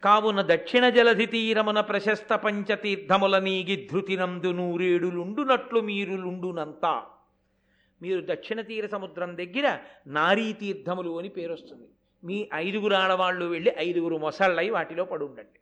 కావున దక్షిణ జలధి తీరమున ప్రశస్త పంచతీర్థముల నీగి ధృతినందు నూరేడులుండునట్లు మీరులుండునంతా. మీరు దక్షిణ తీర సముద్రం దగ్గర నారీ తీర్థములు అని పేరొస్తుంది. మీ ఐదుగురు ఆడవాళ్ళు వెళ్ళి ఐదుగురు మొసళ్ళై వాటిలో పడుండండి.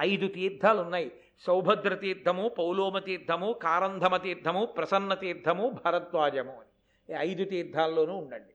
ఐదు తీర్థాలు ఉన్నాయి సౌభద్ర తీర్థము పౌలోమ తీర్థము కారంధమ తీర్థము ప్రసన్న తీర్థము భరద్వాజము అని. ఐదు తీర్థాల్లోనూ ఉండండి.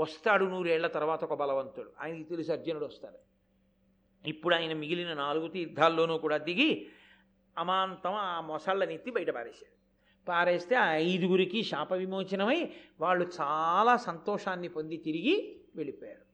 వస్తాడు నూరేళ్ళ తర్వాత ఒక బలవంతుడు. ఆయనకి తెలిసి అర్జునుడు వస్తాడు. ఇప్పుడు ఆయన మిగిలిన నాలుగు తీర్థాల్లోనూ కూడా దిగి అమాంతం ఆ మొసళ్ళని ఎత్తి బయట పారేశాడు. పారేస్తే ఆ ఐదుగురికి శాప విమోచనమై వాళ్ళు చాలా సంతోషాన్ని పొంది తిరిగి వెళ్ళిపోయారు.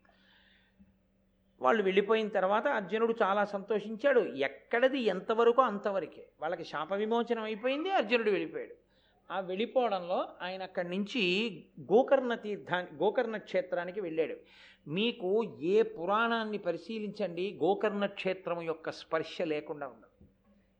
వాళ్ళు వెళ్ళిపోయిన తర్వాత అర్జునుడు చాలా సంతోషించాడు. ఎక్కడది ఎంతవరకు అంతవరకే. వాళ్ళకి శాప విమోచనం అయిపోయింది అర్జునుడు వెళ్ళిపోయాడు. ఆ వెళ్ళిపోవడంలో ఆయన అక్కడి నుంచి గోకర్ణ తీర్థాన్ని గోకర్ణ క్షేత్రానికి వెళ్ళాడు. మీకు ఏ పురాణాన్ని పరిశీలించండి గోకర్ణ క్షేత్రం యొక్క స్పర్శ లేకుండా ఉండదు.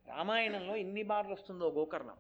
రామాయణంలో ఎన్ని బార్లు వస్తుందో గోకర్ణం.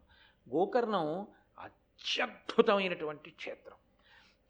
గోకర్ణం అత్యద్భుతమైనటువంటి క్షేత్రం.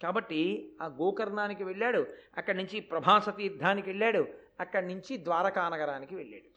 కాబట్టి ఆ గోకర్ణానికి వెళ్ళాడు అక్కడి నుంచి ప్రభాస తీర్థానికి వెళ్ళాడు అక్కడి నుంచి ద్వారకా నగరానికి వెళ్ళాడు.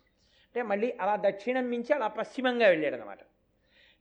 అంటే మళ్ళీ అలా దక్షిణం నుంచి అలా పశ్చిమంగా వెళ్ళాడు అనమాట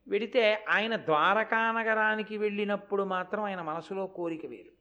వెడితే ఆయన ద్వారకా నగరానికి వెళ్ళినప్పుడు మాత్రం ఆయన మనసులో కోరిక వేరు.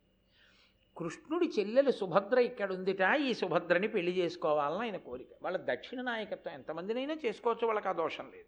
కృష్ణుడి చెల్లెలు సుభద్ర ఇక్కడ ఉందిట ఈ సుభద్రని పెళ్ళి చేసుకోవాలని ఆయన కోరిక. వాళ్ళ దక్షిణ నాయకత్వం ఎంతమందినైనా చేసుకోవచ్చు వాళ్ళకి ఆ దోషం లేదు.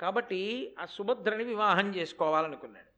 కాబట్టి ఆ సుభద్రని వివాహం చేసుకోవాలనుకున్నాడు.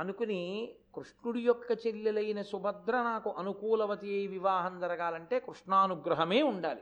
అనుకుని కృష్ణుడి యొక్క చెల్లెలైన సుభద్ర నాకు అనుకూలవతి వివాహం జరగాలంటే కృష్ణానుగ్రహమే ఉండాలి.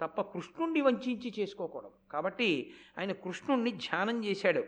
తప్ప కృష్ణుణ్ణి వంచించి చేసుకోకూడదు. కాబట్టి ఆయన కృష్ణుణ్ణి ధ్యానం చేశాడు.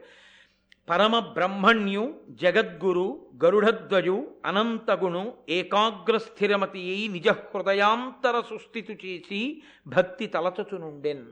పరమ బ్రహ్మణ్యు జగద్గురు గరుడధ్వజు అనంతగుణు ఏకాగ్రస్థిరమతి అయి నిజహృదయాంతర సుస్థితు చేసి భక్తి తలచచునుండెన్.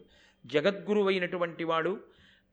జగద్గురువైనటువంటి వాడు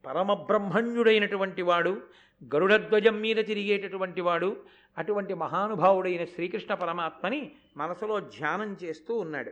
పరమబ్రహ్మణ్యుడైనటువంటి వాడు గరుడధ్వజం మీద తిరిగేటటువంటి వాడు అటువంటి మహానుభావుడైన శ్రీకృష్ణ పరమాత్మని మనసులో ధ్యానం చేస్తూ ఉన్నాడు.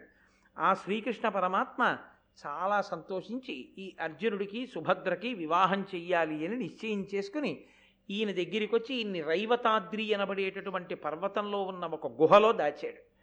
ఆ శ్రీకృష్ణ పరమాత్మ చాలా సంతోషించి ఈ అర్జునుడికి సుభద్రకి వివాహం చెయ్యాలి అని నిశ్చయం చేసుకుని ఈయన దగ్గరికి వచ్చి ఈయన్ని రైవతాద్రి అనబడేటటువంటి పర్వతంలో ఉన్న ఒక గుహలో దాచాడు.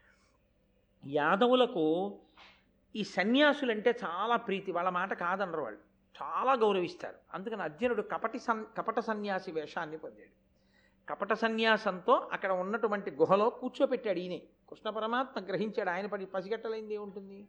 యాదవులకు ఈ సన్యాసులంటే చాలా ప్రీతి వాళ్ళ మాట కాదనరు వాళ్ళు. చాలా గౌరవిస్తారు. అందుకని అర్జునుడు కపటి సన్ కపట సన్యాసి వేషాన్ని పొందాడు. కపట సన్యాసంతో అక్కడ ఉన్నటువంటి గుహలో కూర్చోపెట్టాడు ఈయనే. కృష్ణ పరమాత్మ గ్రహించాడు ఆయన పడి పసిగట్టలైంది ఏముంటుంది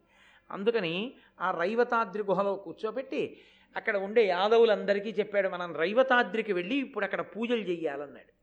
అందుకని ఆ రైవతాద్రి గుహలో కూర్చోబెట్టి అక్కడ ఉండే యాదవులందరికీ చెప్పాడు మనం రైవతాద్రికి వెళ్ళి ఇప్పుడు అక్కడ పూజలు చేయాలన్నాడు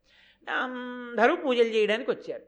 అందరూ పూజలు చేయడానికి వచ్చారు.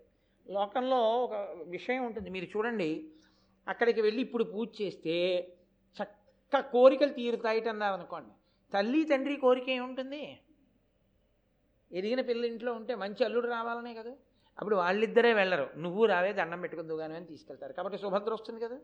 లోకంలో ఒక విషయం ఉంటుంది మీరు చూడండి. అక్కడికి వెళ్ళి ఇప్పుడు పూజ చేస్తే చక్క కోరికలు తీరుతాయిట అన్నారు అనుకోండి తల్లి తండ్రి కోరిక ఏముంటుంది? ఎదిగిన పిల్ల ఇంట్లో ఉంటే మంచి అల్లుడు రావాలనే కదా. అప్పుడు వాళ్ళిద్దరే వెళ్ళరు. నువ్వు రావే దండం పెట్టుకుందువు కానీ అని తీసుకెళ్తారు. కాబట్టి సుభద్ర వస్తుంది కదా.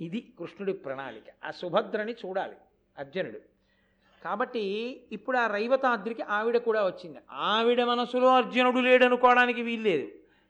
ఇది కృష్ణుడి ప్రణాళిక. ఆ సుభద్రని చూడాలి అర్జునుడు. కాబట్టి ఇప్పుడు ఆ రైవతాద్రికి ఆవిడ కూడా వచ్చింది. ఆవిడ మనసులో అర్జునుడు లేడనుకోవడానికి వీల్లేదు.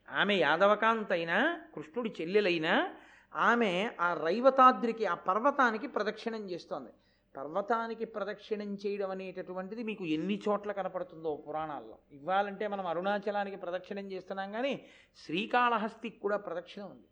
ఆమె యాదవకాంతైనా కృష్ణుడి చెల్లెలైనా ఆమె ఆ రైవతాద్రికి ఆ పర్వతానికి ప్రదక్షిణం చేస్తోంది. పర్వతానికి ప్రదక్షిణం చేయడం అనేటటువంటిది మీకు ఎన్ని చోట్ల కనపడుతుందో పురాణాల్లో. ఇవ్వాలంటే మనం అరుణాచలానికి ప్రదక్షిణం చేస్తున్నాం కానీ శ్రీకాళహస్తికి కూడా ప్రదక్షిణ ఉంది.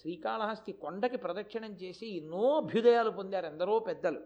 శ్రీకాళహస్తి కొండకి ప్రదక్షిణం చేసి ఎన్నో అభ్యుదయాలు పొందారు ఎందరో పెద్దలు.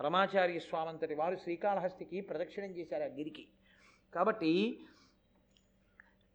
పరమాచార్య స్వామంతటి వారు శ్రీకాళహస్తికి ప్రదక్షిణం చేశారు ఆ గిరికి. కాబట్టి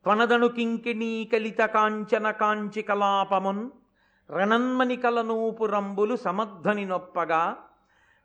త్వనదను కింకిణీ కలిత కాంచన కాంచి కలాపమున్ రణన్మని కలనూపు రంబులు సమర్థని నొప్పగా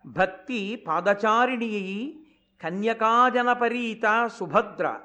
భక్తి పాదచారిణి కన్యకాజనపరీత సుభద్ర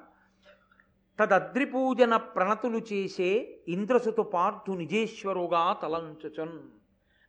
తదద్రిపూజన ప్రణతులు చేసే ఇంద్రసుతు పార్థు నిజేశ్వరుగా తలంచుచన్.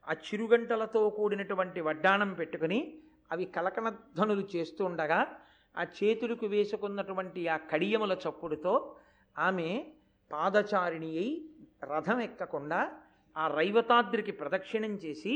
ఆ చిరుగంటలతో కూడినటువంటి వడ్డాణం పెట్టుకుని అవి కలకనధ్వనులు చేస్తుండగా ఆ చేతులకు వేసుకున్నటువంటి ఆ కడియముల చప్పుడుతో ఆమె పాదచారిణి అయి రథం ఎక్కకుండా ఆ రైవతాద్రికి ప్రదక్షిణం చేసి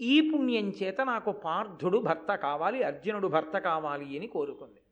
ఈ పుణ్యం చేత నాకు పార్థుడు భర్త కావాలి అర్జునుడు భర్త కావాలి అని కోరుకుంది.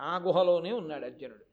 ఆ గుహలోనే ఉన్నాడు అర్జునుడు.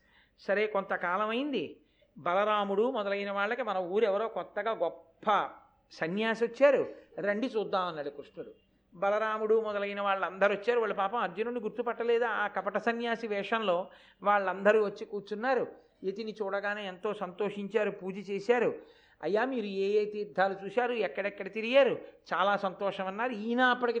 సరే కొంతకాలమైంది బలరాముడు మొదలైన వాళ్ళకి మన ఊరెవరో కొత్తగా గొప్ప సన్యాసి వచ్చారు. రండి చూద్దాం అన్నాడు కృష్ణుడు. బలరాముడు మొదలైన వాళ్ళందరూ వచ్చారు. వాళ్ళ పాపం అర్జునుడిని గుర్తుపట్టలేదా? ఆ కపట సన్యాసి వేషంలో వాళ్ళందరూ వచ్చి కూర్చున్నారు. యతిని చూడగానే ఎంతో సంతోషించారు పూజ చేశారు. అయ్యా మీరు ఏ ఏ తీర్థాలు చూశారు? ఎక్కడెక్కడ తిరిగారు? చాలా సంతోషం అన్నారు. ఈయన అప్పటికి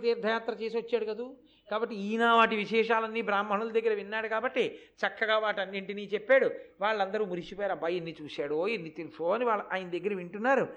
తీర్థయాత్ర చేసి వచ్చాడు కదూ. కాబట్టి ఈయన వాటి విశేషాలన్నీ బ్రాహ్మణుల దగ్గర విన్నాడు కాబట్టి చక్కగా వాటన్నింటినీ చెప్పాడు. వాళ్ళందరూ మురిసిపోయారు. అబ్బాయి ఎన్ని చూశాడో ఎన్ని తెలుసో అని వాళ్ళు ఆయన దగ్గర వింటున్నారు.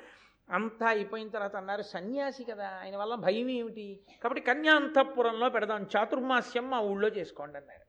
అంతా అయిపోయిన తర్వాత అన్నారు సన్యాసి కదా ఆయన వల్ల భయం ఏమిటి? కాబట్టి కన్యాంతఃపురంలో పెడదాం చాతుర్మాస్యం మా ఊళ్ళో చేసుకోండి అన్నారు.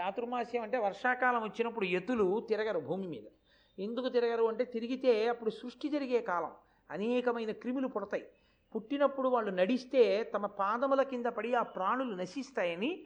చాతుర్మాస్యం అంటే వర్షాకాలం వచ్చినప్పుడు ఎతులు తిరగరు భూమి మీద. ఎందుకు తిరగరు అంటే తిరిగితే అప్పుడు సృష్టి జరిగే కాలం. అనేకమైన క్రిములు పుడతాయి. పుట్టినప్పుడు వాళ్ళు నడిస్తే తమ పాదముల కింద పడి ఆ ప్రాణులు నశిస్తాయని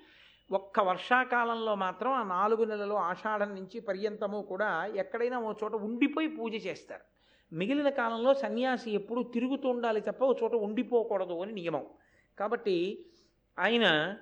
ఒక్క వర్షాకాలంలో మాత్రం ఆ నాలుగు నెలలు ఆషాఢం నుంచి పర్యంతము కూడా ఎక్కడైనా ఓ చోట ఉండిపోయి పూజ చేస్తారు. మిగిలిన కాలంలో సన్యాసి ఎప్పుడు తిరుగుతూ ఉండాలి తప్ప ఓ చోట ఉండిపోకూడదు అని నియమం. కాబట్టి ఆయన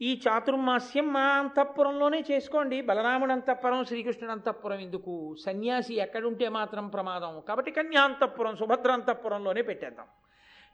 ఈ చాతుర్మాస్యం మా అంతఃపురంలోనే చేసుకోండి. బలరాముడు అంతఃపురం శ్రీకృష్ణుడు అంతఃపురం ఎందుకు సన్యాసి ఎక్కడుంటే మాత్రం ప్రమాదం. కాబట్టి కన్యాంతఃపురం సుభద్ర అంతఃపురంలోనే పెట్టేద్దాం.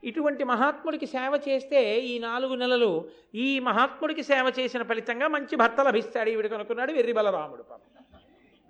ఇటువంటి మహాత్ముడికి సేవ చేస్తే ఈ నాలుగు నెలలు ఈ మహాత్ముడికి సేవ చేసిన ఫలితంగా మంచి భర్త లభిస్తాడు ఈవిడ అనుకున్నాడు వెర్రి బలరాముడు పాపం.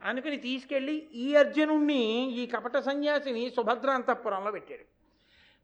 అనుకుని తీసుకెళ్ళి ఈ అర్జునుణ్ణి ఈ కపట సన్యాసిని సుభద్ర అంతఃపురంలో పెట్టాడు.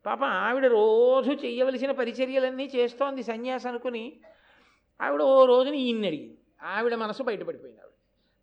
పాప ఆవిడ రోజు చేయవలసిన పరిచర్యలన్నీ చేస్తోంది సన్యాసి అనుకుని ఆవిడ ఓ రోజున ఈయన్ని అడిగింది. ఆవిడ మనసు బయటపడిపోయింది ఆవిడ.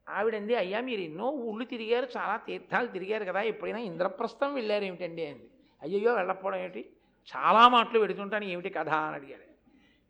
ఆవిడంది అయ్యా మీరు ఎన్నో ఊళ్ళు తిరిగారు చాలా తీర్థాలు తిరిగారు కదా ఎప్పుడైనా ఇంద్రప్రస్థం వెళ్ళారు ఏమిటండి అంది. అయ్యయ్యో వెళ్ళకపోవడం ఏమిటి? చాలా మాటలు పెడుతుంటాను ఏమిటి కథ అని అడిగాడు.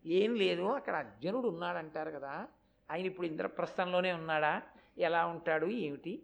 ఏం లేదు అక్కడ అర్జునుడు ఉన్నాడంటారు కదా ఆయన ఇప్పుడు ఇంద్రప్రస్థంలోనే ఉన్నాడా ఎలా ఉంటాడు ఏమిటి?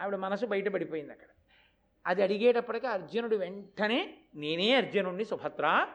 ఆవిడ మనసు బయటపడిపోయింది అక్కడ. అది అడిగేటప్పటికీ అర్జునుడు వెంటనే నేనే అర్జునుడిని సుభద్ర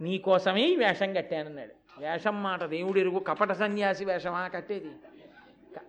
నీకోసమే ఈ వేషం కట్టానన్నాడు. వేషం మాట దేవుడు ఎరుగు కపట సన్యాసి వేషమా కట్టేది?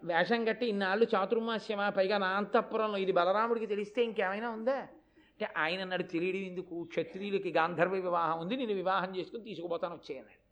వేషం కట్టి ఇన్నాళ్ళు చాతుర్మాస్యమా పైగా నా అంతఃపురంలో ఇది బలరాముడికి తెలిస్తే ఇంకేమైనా ఉందా? అంటే ఆయన అన్నాడు తెలియడం ఎందుకు క్షత్రియులకి గాంధర్వ వివాహం ఉంది నేను వివాహం చేసుకుని తీసుకుపోతాను వచ్చేయన్నాడు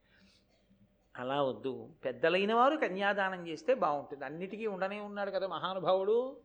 అలా వద్దు. పెద్దలైన వారు కన్యాదానం చేస్తే బాగుంటుంది. అన్నిటికీ ఉండనే ఉన్నాడు కదా మహానుభావుడు.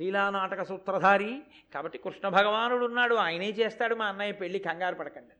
లీలానాటక సూత్రధారి. కాబట్టి కృష్ణ భగవానుడు ఉన్నాడు. ఆయనే చేస్తాడు. మా అన్నయ్య పెళ్ళి కంగారు పడకండి.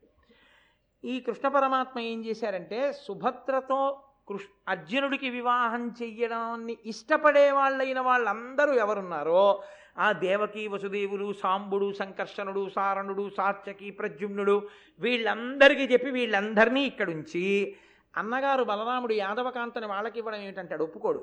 ఈ కృష్ణ పరమాత్మ ఏం చేశారంటే సుభద్రతో కృష్ అర్జునుడికి వివాహం చెయ్యడాన్ని ఇష్టపడే వాళ్ళైన వాళ్ళందరూ ఎవరున్నారో ఆ దేవకి వసుదేవులు సాంబుడు సంకర్షణుడు సారణుడు సాత్యకి ప్రద్యుమ్నుడు వీళ్ళందరికీ చెప్పి వీళ్ళందరినీ ఇక్కడుంచి అన్నగారు బలరాముడు యాదవకాంతని వాళ్ళకి ఇవ్వడం ఏమిటంటాడు ఒప్పుకోడు.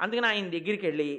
అందుకని ఆయన దగ్గరికి వెళ్ళి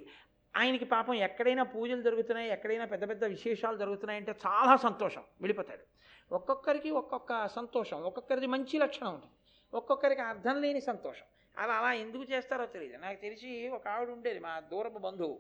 ఆయనకి పాపం ఎక్కడైనా పూజలు జరుగుతున్నాయి ఎక్కడైనా పెద్ద పెద్ద విశేషాలు జరుగుతున్నాయంటే చాలా సంతోషం వెళ్ళిపోతాడు. ఒక్కొక్కరికి ఒక్కొక్క సంతోషం ఒక్కొక్కరిది మంచి లక్షణం ఉంటుంది ఒక్కొక్కరికి అర్థం లేని సంతోషం. అలా అలా ఎందుకు చేస్తారో తెలియదు. నాకు తెలిసి ఒక ఆవిడ ఉండేది మా దూరపు బంధువు.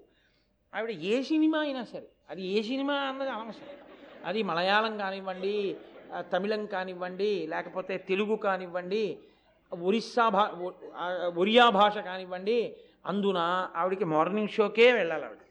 ఆవిడ ఏ సినిమా అయినా సరే అది ఏ సినిమా అన్నది అనవసరం. అది మలయాళం కానివ్వండి తమిళం కానివ్వండి లేకపోతే తెలుగు కానివ్వండి ఒరిస్సా భా ఒరియా భాష కానివ్వండి అందున ఆవిడకి మార్నింగ్ షోకే వెళ్ళాలి ఆవిడ.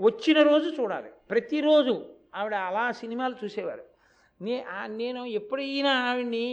వచ్చిన రోజు చూడాలి. ప్రతిరోజు ఆవిడ అలా సినిమాలు చూసేవారు. నే నేను ఎప్పుడైనా ఆవిడ్ని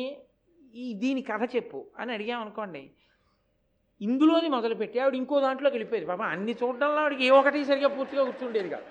ఈ దీని కథ చెప్పు అని అడిగామనుకోండి ఇందులోని మొదలుపెట్టి ఆవిడ ఇంకో దాంట్లోకి వెళ్ళిపోయేది. పాప అన్ని చూడడంలో ఆవిడకి ఏ ఒకటి సరిగా పూర్తిగా గుర్తుండేది కాదు.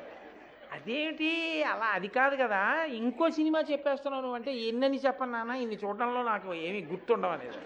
అదేమిటి అలా అది కాదు కదా. ఇంకో సినిమా చెప్పేస్తున్నావు నువ్వు అంటే ఎన్నని చెప్పను నాన్న ఇన్ని చూడడంలో నాకు ఏమీ గుర్తుండవనేది.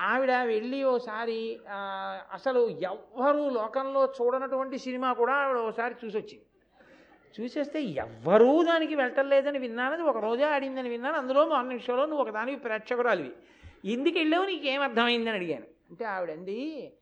ఆవిడ వెళ్ళి ఓసారి అసలు ఎవ్వరూ లోకంలో చూడనటువంటి సినిమా కూడా ఆవిడ ఓసారి చూసొచ్చింది. చూసేస్తే ఎవ్వరూ దానికి వెళ్ళలేదని విన్నానది ఒక రోజే ఆడిందని విన్నాను. అందులో మార్నింగ్ షోలో నువ్వు ఒకదానికి ప్రేక్షకురాలివి. ఎందుకు వెళ్ళావు? నీకేం అర్థమైందని అడిగాను. అంటే ఆవిడండి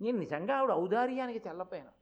నేను నిజంగా ఆవిడ ఔదార్యానికి తెల్లపోయాను.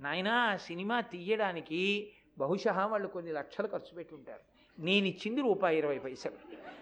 నాయనా సినిమా తీయడానికి బహుశా వాళ్ళు కొన్ని లక్షలు ఖర్చు పెట్టుంటారు. నేను ఇచ్చింది రూపాయి ఇరవై పైసలు.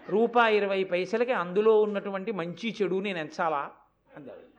రూపాయి ఇరవై పైసలకి అందులో ఉన్నటువంటి మంచి చెడు నేను ఎంచాలా? అందాడు.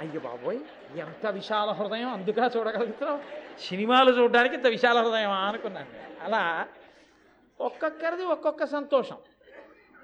అయ్య బాబోయ్ ఎంత విశాల హృదయం అందుకా చూడగలుగుతున్నాం సినిమాలు చూడడానికి ఇంత విశాల హృదయం అనుకున్నాను అలా ఒక్కొక్కరిది ఒక్కొక్క సంతోషం.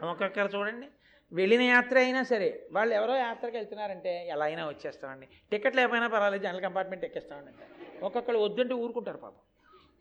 ఒక్కొక్కరు చూడండి వెళ్ళిన యాత్ర అయినా సరే వాళ్ళు ఎవరో యాత్రకి వెళ్తున్నారంటే ఎలా అయినా వచ్చేస్తామండి. టికెట్ లేకపోయినా పర్వాలేదు జనరల్ కంపార్ట్మెంట్ ఎక్కేస్తామండి. ఒక్కొక్కళ్ళు వద్దంటే ఊరుకుంటారు పాపం.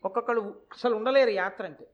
ఒక్కొక్కళ్ళు అసలు ఉండలేరు యాత్ర అంటే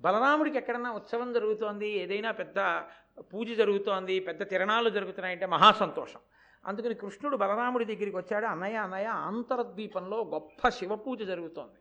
బలరాముడికి ఎక్కడన్నా ఉత్సవం జరుగుతోంది ఏదైనా పెద్ద పూజ జరుగుతోంది పెద్ద తిరణాలు జరుగుతున్నాయంటే మహా సంతోషం అందుకని కృష్ణుడు బలరాముడి దగ్గరికి వచ్చాడు అన్నయ్య అన్నయ్య అంతరద్వీపంలో గొప్ప శివ పూజ జరుగుతోంది.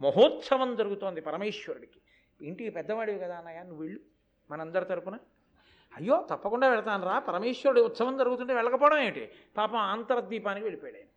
మహోత్సవం జరుగుతోంది పరమేశ్వరుడికి. ఇంటికి పెద్దవాడివి కదా అన్నయ్య నువ్వు వెళ్ళు. మనందరి తరపున అయ్యో తప్పకుండా వెళతాను రా. పరమేశ్వరుడి ఉత్సవం జరుగుతుంటే వెళ్ళకపోవడం ఏమిటి? పాపం ఆంతరద్వీపానికి వెళ్ళిపోయాడు.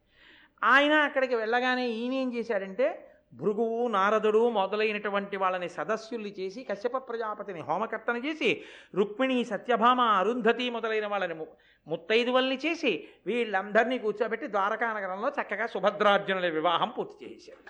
ఆయన. అక్కడికి వెళ్ళగానే ఈయన ఏం చేశాడంటే భృగువు నారదుడు మొదలైనటువంటి వాళ్ళని సదస్సుల్ని చేసి కశ్యప ప్రజాపతిని హోమకర్తన చేసి రుక్మిణి సత్యభామ అరుంధతి మొదలైన వాళ్ళని ము- ముత్తైదువల్ని చేసి వీళ్ళందరినీ కూర్చోబెట్టి ద్వారకా నగరంలో చక్కగా సుభద్రార్జునుల వివాహం పూర్తి చేశారు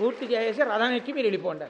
పూర్తి చేసేసి రథం ఎక్కి మీరు వెళ్ళిపోండి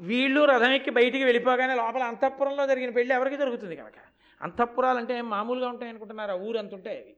వీళ్ళు రథమెక్కి బయటికి వెళ్ళిపోగానే లోపల అంతఃపురంలో జరిగిన పెళ్ళి ఎవరికి జరుగుతుంది కనుక? అంతఃపురాలు అంటే మామూలుగా ఉంటాయి ఆ ఊరు అంత ఉంటాయి అవి.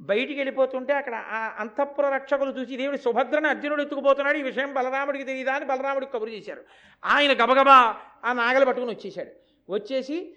బయటికి వెళ్ళిపోతుంటే అక్కడ ఆ అంతఃపుర రక్షకులు చూసి దేవుడు సుభద్రని అర్జునుడు ఎత్తుకుపోతున్నాడు ఈ విషయం బలరాముడికి తెలియదా అని బలరాముడికి కబురు చేశారు. ఆయన గబగబా ఆ నాగలు పట్టుకుని వచ్చేసాడు వచ్చేసి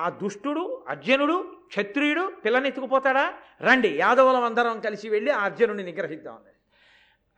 ఆ దుష్టుడు అర్జునుడు క్షత్రియుడు పిల్లని ఎత్తుకుపోతాడా? రండి యాదవులం అందరం కలిసి వెళ్ళి ఆ అర్జునుడిని నిగ్రహిద్దాం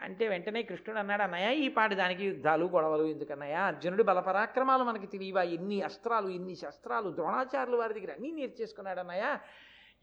అంటే వెంటనే కృష్ణుడు అన్నాడు అన్నయ్య ఈ పాటి దానికి యుద్ధాలు గొడవలు ఎందుకన్నయ్య? అర్జునుడు బలపరాక్రమాలు మనకి తెలియవా? ఎన్ని అస్త్రాలు ఎన్ని శస్త్రాలు ద్రోణాచార్యులు వారి దగ్గర అన్నీ నేర్చేసుకున్నాడు అన్నయ్య.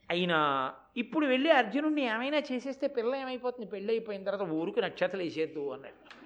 అయినా ఇప్పుడు వెళ్ళి అర్జునుడిని ఏమైనా చేసేస్తే పిల్ల ఏమైపోతుంది? పెళ్ళి అయిపోయిన తర్వాత ఊరుకు నక్షత్రాలు వేసేద్దు అన్నాడు.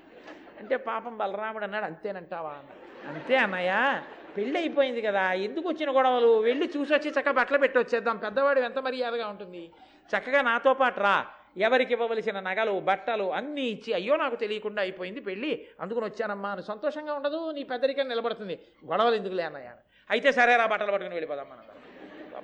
అంటే పాపం బలరాముడు అన్నాడు అంతేనంటావా? అన్నాడు. అంతే అన్నయ్య పెళ్ళి అయిపోయింది కదా ఎందుకు వచ్చిన గొడవలు? వెళ్ళి చూసి వచ్చి చక్కగా బట్టలు పెట్టి వచ్చేద్దాం. పెద్దవాడు ఎంత మర్యాదగా ఉంటుంది? చక్కగా నాతో పాటు రా. ఎవరికి ఇవ్వవలసిన నగలు బట్టలు అన్నీ ఇచ్చి అయ్యో నాకు తెలియకుండా అయిపోయింది పెళ్ళి అందుకుని వచ్చానమ్మా అని సంతోషంగా ఉండదు నీ పెద్దరికైనా నిలబడుతుంది. గొడవలు ఎందుకులే అన్నయ్య? అయితే సరే రా బట్టలు పట్టుకుని వెళ్ళిపోదాం మనం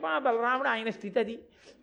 బాబా బలరాముడు ఆయన స్థితి అది.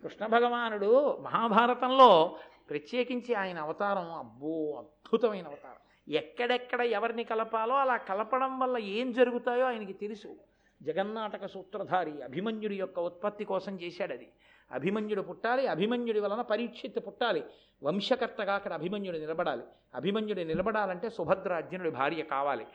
కృష్ణ భగవానుడు మహాభారతంలో ప్రత్యేకించి ఆయన అవతారం అబ్బో అద్భుతమైన అవతారం. ఎక్కడెక్కడ ఎవరిని కలపాలో అలా కలపడం వల్ల ఏం జరుగుతాయో ఆయనకి తెలుసు. జగన్నాటక సూత్రధారి అభిమన్యుడి యొక్క ఉత్పత్తి కోసం చేశాడు అది. అభిమన్యుడు పుట్టాలి అభిమన్యుడి వలన పరీక్షిత్ పుట్టాలి. వంశకర్తగా అక్కడ అభిమన్యుడు నిలబడాలి. అభిమన్యుడు నిలబడాలంటే సుభద్ర అర్జునుడి భార్య కావాలి.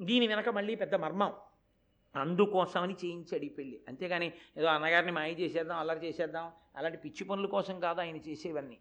దీని వెనక మళ్ళీ పెద్ద మర్మం. అందుకోసమని చేయించాడు ఈ పెళ్ళి అంతేగాని ఏదో అన్నగారిని మాయ చేసేద్దాం అల్లరి చేసేద్దాం అలాంటి పిచ్చి పనుల కోసం కాదు ఆయన చేసేవన్నీ.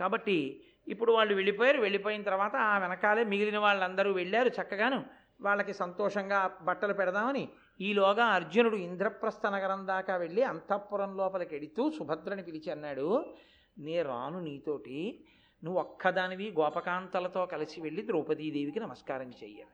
కాబట్టి ఇప్పుడు వాళ్ళు వెళ్ళిపోయారు. వెళ్ళిపోయిన తర్వాత ఆ వెనకాలే మిగిలిన వాళ్ళందరూ వెళ్ళారు. చక్కగాను వాళ్ళకి సంతోషంగా బట్టలు పెడదామని ఈలోగా అర్జునుడు ఇంద్రప్రస్థ నగరం దాకా వెళ్ళి అంతఃపురం లోపలికి ఎడుతూ సుభద్రని పిలిచి అన్నాడు నే రాను నీతోటి. నువ్వు ఒక్కదానివి గోపకాంతలతో కలిసి వెళ్ళి ద్రౌపదీదేవికి నమస్కారం చెయ్యాలి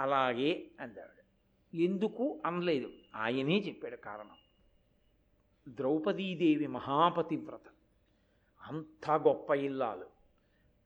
అలాగే అందాడు ఎందుకు అనలేదు? ఆయనే చెప్పాడు కారణం. ద్రౌపదీదేవి మహాపతివ్రత. అంత గొప్ప ఇల్లాలు.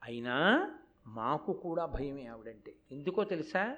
అయినా మాకు కూడా భయమే ఆవిడంటే. ఎందుకో తెలుసా?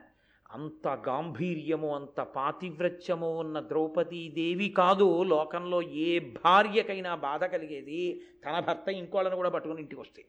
అంత గాంభీర్యము అంత పాతివ్రత్యము ఉన్న ద్రౌపదీదేవి కాదు. లోకంలో ఏ భార్యకైనా బాధ కలిగేది తన భర్త ఇంకోళ్ళని కూడా పట్టుకుని ఇంటికి వస్తే.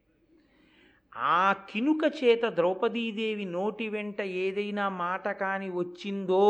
ఆ కినుక చేత ద్రౌపదీదేవి నోటి వెంట ఏదైనా మాట కాని వచ్చిందో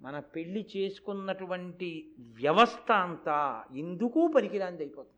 మన పెళ్ళి చేసుకున్నటువంటి వ్యవస్థ అంతా ఎందుకు పనికిరాంది అయిపోతుంది.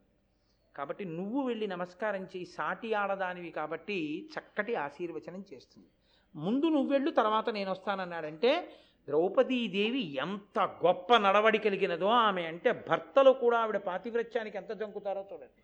కాబట్టి నువ్వు వెళ్ళి నమస్కారం చేయి సాటి ఆడదానివి కాబట్టి చక్కటి ఆశీర్వచనం చేస్తుంది. ముందు నువ్వెళ్ళు తర్వాత నేను వస్తానన్నాడంటే ద్రౌపదీదేవి ఎంత గొప్ప నడవడి కలిగినదో ఆమె అంటే భర్తలు కూడా ఆవిడ పాతివ్రత్యానికి ఎంత జంకుతారో చూడండి.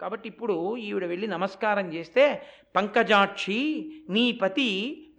కాబట్టి ఇప్పుడు ఈవిడ వెళ్ళి నమస్కారం చేస్తే పంకజాక్షి నీ పతి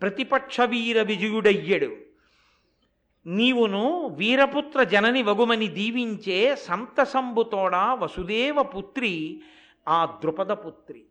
ప్రతిపక్ష వీర విజయుడయ్యడు. నీవును వీరపుత్ర జనని వగుమని దీవించే సంతసంబుతోడా వసుదేవ పుత్రి ఆ ద్రుపద పుత్రి.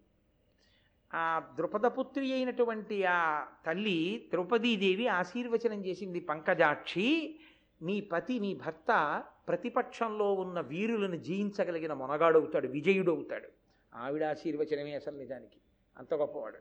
ఆ ద్రుపద పుత్రి అయినటువంటి ఆ తల్లి ద్రౌపదీదేవి ఆశీర్వచనం చేసింది పంకజాక్షి నీ పతి నీ భర్త ప్రతిపక్షంలో ఉన్న వీరులను జయించగలిగిన మొనగాడవుతాడు విజయుడవుతాడు ఆవిడ ఆశీర్వచనమే అసలు నిజానికి. అంత గొప్పవాడు.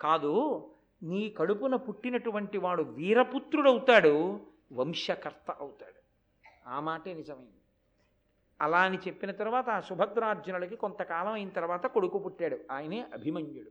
కాదు నీ కడుపున పుట్టినటువంటి వాడు వీరపుత్రుడవుతాడు వంశకర్త అవుతాడు. ఆ మాటే నిజమైంది. అలా అని చెప్పిన తర్వాత ఆ సుభద్రార్జునుడికి కొంతకాలం అయిన తర్వాత కొడుకు పుట్టాడు. ఆయనే అభిమన్యుడు.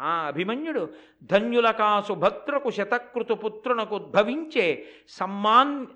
ఆ అభిమన్యుడు ధన్యులకా సుభద్రకు శతకృతు పుత్రునకు ఉద్భవించే సమ్మాన్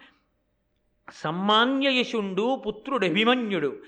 సమ్మాన్యయశుండు పుత్రుడు అభిమన్యుడు.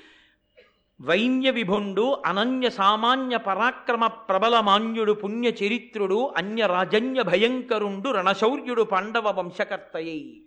వైన్య విభుండు అనన్య సామాన్య పరాక్రమ ప్రబలమాన్యుడు పుణ్య చరిత్రుడు అన్య రాజన్య భయంకరుండు రణశౌర్యుడు పాండవ వంశకర్తయ్యి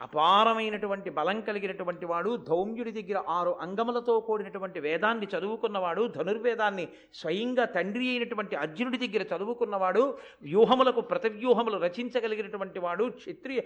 అపారమైనటువంటి బలం కలిగినటువంటి వాడు ధౌమ్యుడి దగ్గర ఆరు అంగములతో కూడినటువంటి వేదాన్ని చదువుకున్నవాడు ధనుర్వేదాన్ని స్వయంగా తండ్రి అయినటువంటి అర్జునుడి దగ్గర చదువుకున్నవాడు వ్యూహములకు ప్రతివ్యూహములు రచించగలిగినటువంటి వాడు క్షత్రియ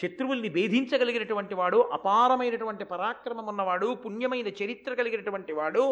శత్రువుల్ని భేధించగలిగినటువంటి వాడు అపారమైనటువంటి పరాక్రమం ఉన్నవాడు పుణ్యమైన చరిత్ర కలిగినటువంటి వాడు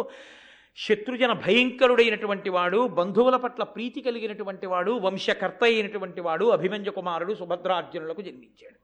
శత్రుజన భయంకరుడైనటువంటి వాడు బంధువుల పట్ల ప్రీతి కలిగినటువంటి వాడు వంశకర్త అయినటువంటి వాడు అభిమన్య కుమారుడు సుభద్రార్జునులకు జన్మించాడు.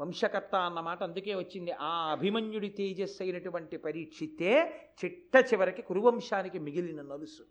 వంశకర్త అన్నమాట అందుకే వచ్చింది. ఆ అభిమన్యుడి తేజస్సు అయినటువంటి పరీక్షితే చిట్ట చివరికి కురువంశానికి మిగిలిన నలుసు.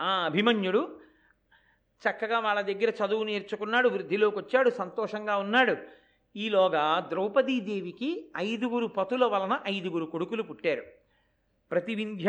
ఆ అభిమన్యుడు చక్కగా వాళ్ళ దగ్గర చదువు నేర్చుకున్నాడు వృద్ధిలోకి వచ్చాడు సంతోషంగా ఉన్నాడు. ఈలోగా ద్రౌపదీదేవికి ఐదుగురు పతుల వలన ఐదుగురు కొడుకులు పుట్టారు. ప్రతివింధ్య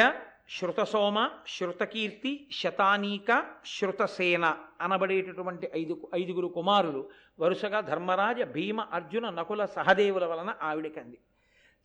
శృతసోమ శృతకీర్తి శతానీక శృతసేన అనబడేటటువంటి ఐదు ఐదుగురు కుమారులు వరుసగా ధర్మరాజ భీమ అర్జున నకుల సహదేవుల వలన ఆవిడకంది.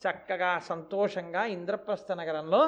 చక్కగా సంతోషంగా ఇంద్రప్రస్థ నగరంలో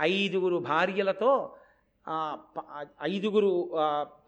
ఐదుగురు భార్యలతో ఐదుగురు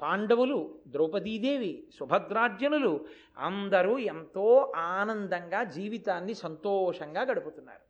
పాండవులు ద్రౌపదీదేవి సుభద్రార్జునులు అందరూ ఎంతో ఆనందంగా జీవితాన్ని సంతోషంగా గడుపుతున్నారు.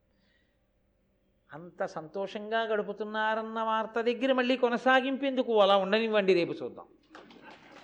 అంత సంతోషంగా గడుపుతున్నారన్న వార్త దగ్గర మళ్ళీ కొనసాగింపేందుకు అలా ఉండనివ్వండి రేపు చూద్దాం.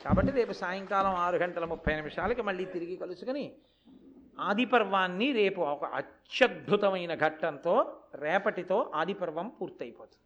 కాబట్టి రేపు సాయంకాలం ఆరు గంటల ముప్పై నిమిషాలకి మళ్ళీ తిరిగి కలుసుకొని ఆదిపర్వాన్ని రేపు ఒక అత్యద్భుతమైన ఘట్టంతో రేపటితో ఆదిపర్వం పూర్తయిపోతుంది.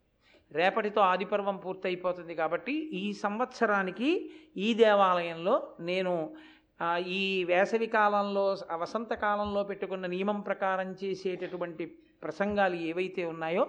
రేపటితో ఆదిపర్వం పూర్తయిపోతుంది కాబట్టి ఈ సంవత్సరానికి ఈ దేవాలయంలో నేను ఈ వేసవి కాలంలో వసంతకాలంలో పెట్టుకున్న నియమం ప్రకారం చేసేటటువంటి ప్రసంగాలు ఏవైతే ఉన్నాయో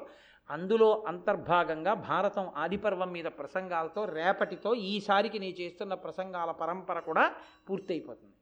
అందులో అంతర్భాగంగా భారతం ఆదిపర్వం మీద ప్రసంగాలతో రేపటితో ఈసారికి నేను చేస్తున్న ప్రసంగాల పరంపర కూడా పూర్తయిపోతుంది.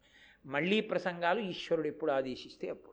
మళ్ళీ ప్రసంగాలు ఈశ్వరుడు ఎప్పుడు ఆదేశిస్తే అప్పుడు.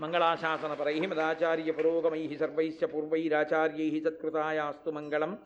మంగళాశాసనపరై మదాచార్య పురోగమై సర్వైశ్చ పూర్వైరాచార్యై తత్కృతాయాస్తు మంగళం.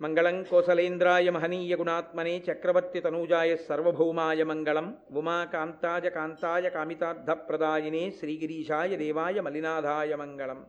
మంగళం కోసలేంద్రాయ మహనీయ గుణాత్మనే చక్రవర్తి తనూజాయ సర్వభౌమాయ మంగళం ఉమాకాంతాయ కాంతాయ కామితార్థప్రదాయినే శ్రీగిరీశాయ దేవాయ మలినాథాయ మంగళం.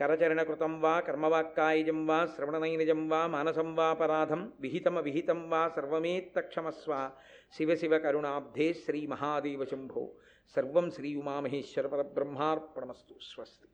కరచరణకృతం వా కర్మవాక్కాయజం వా శ్రవణనైనజం వా మానసం వా పరాధం విహితమ విహితం వా సర్వమేత్తక్షమస్వ. శివ శివ కరుణాబ్ధే శ్రీ మహాదేవ శంభో. సర్వం శ్రీ ఉమామహేశ్వర పరబ్రహ్మార్పణమస్తు. స్వస్తి.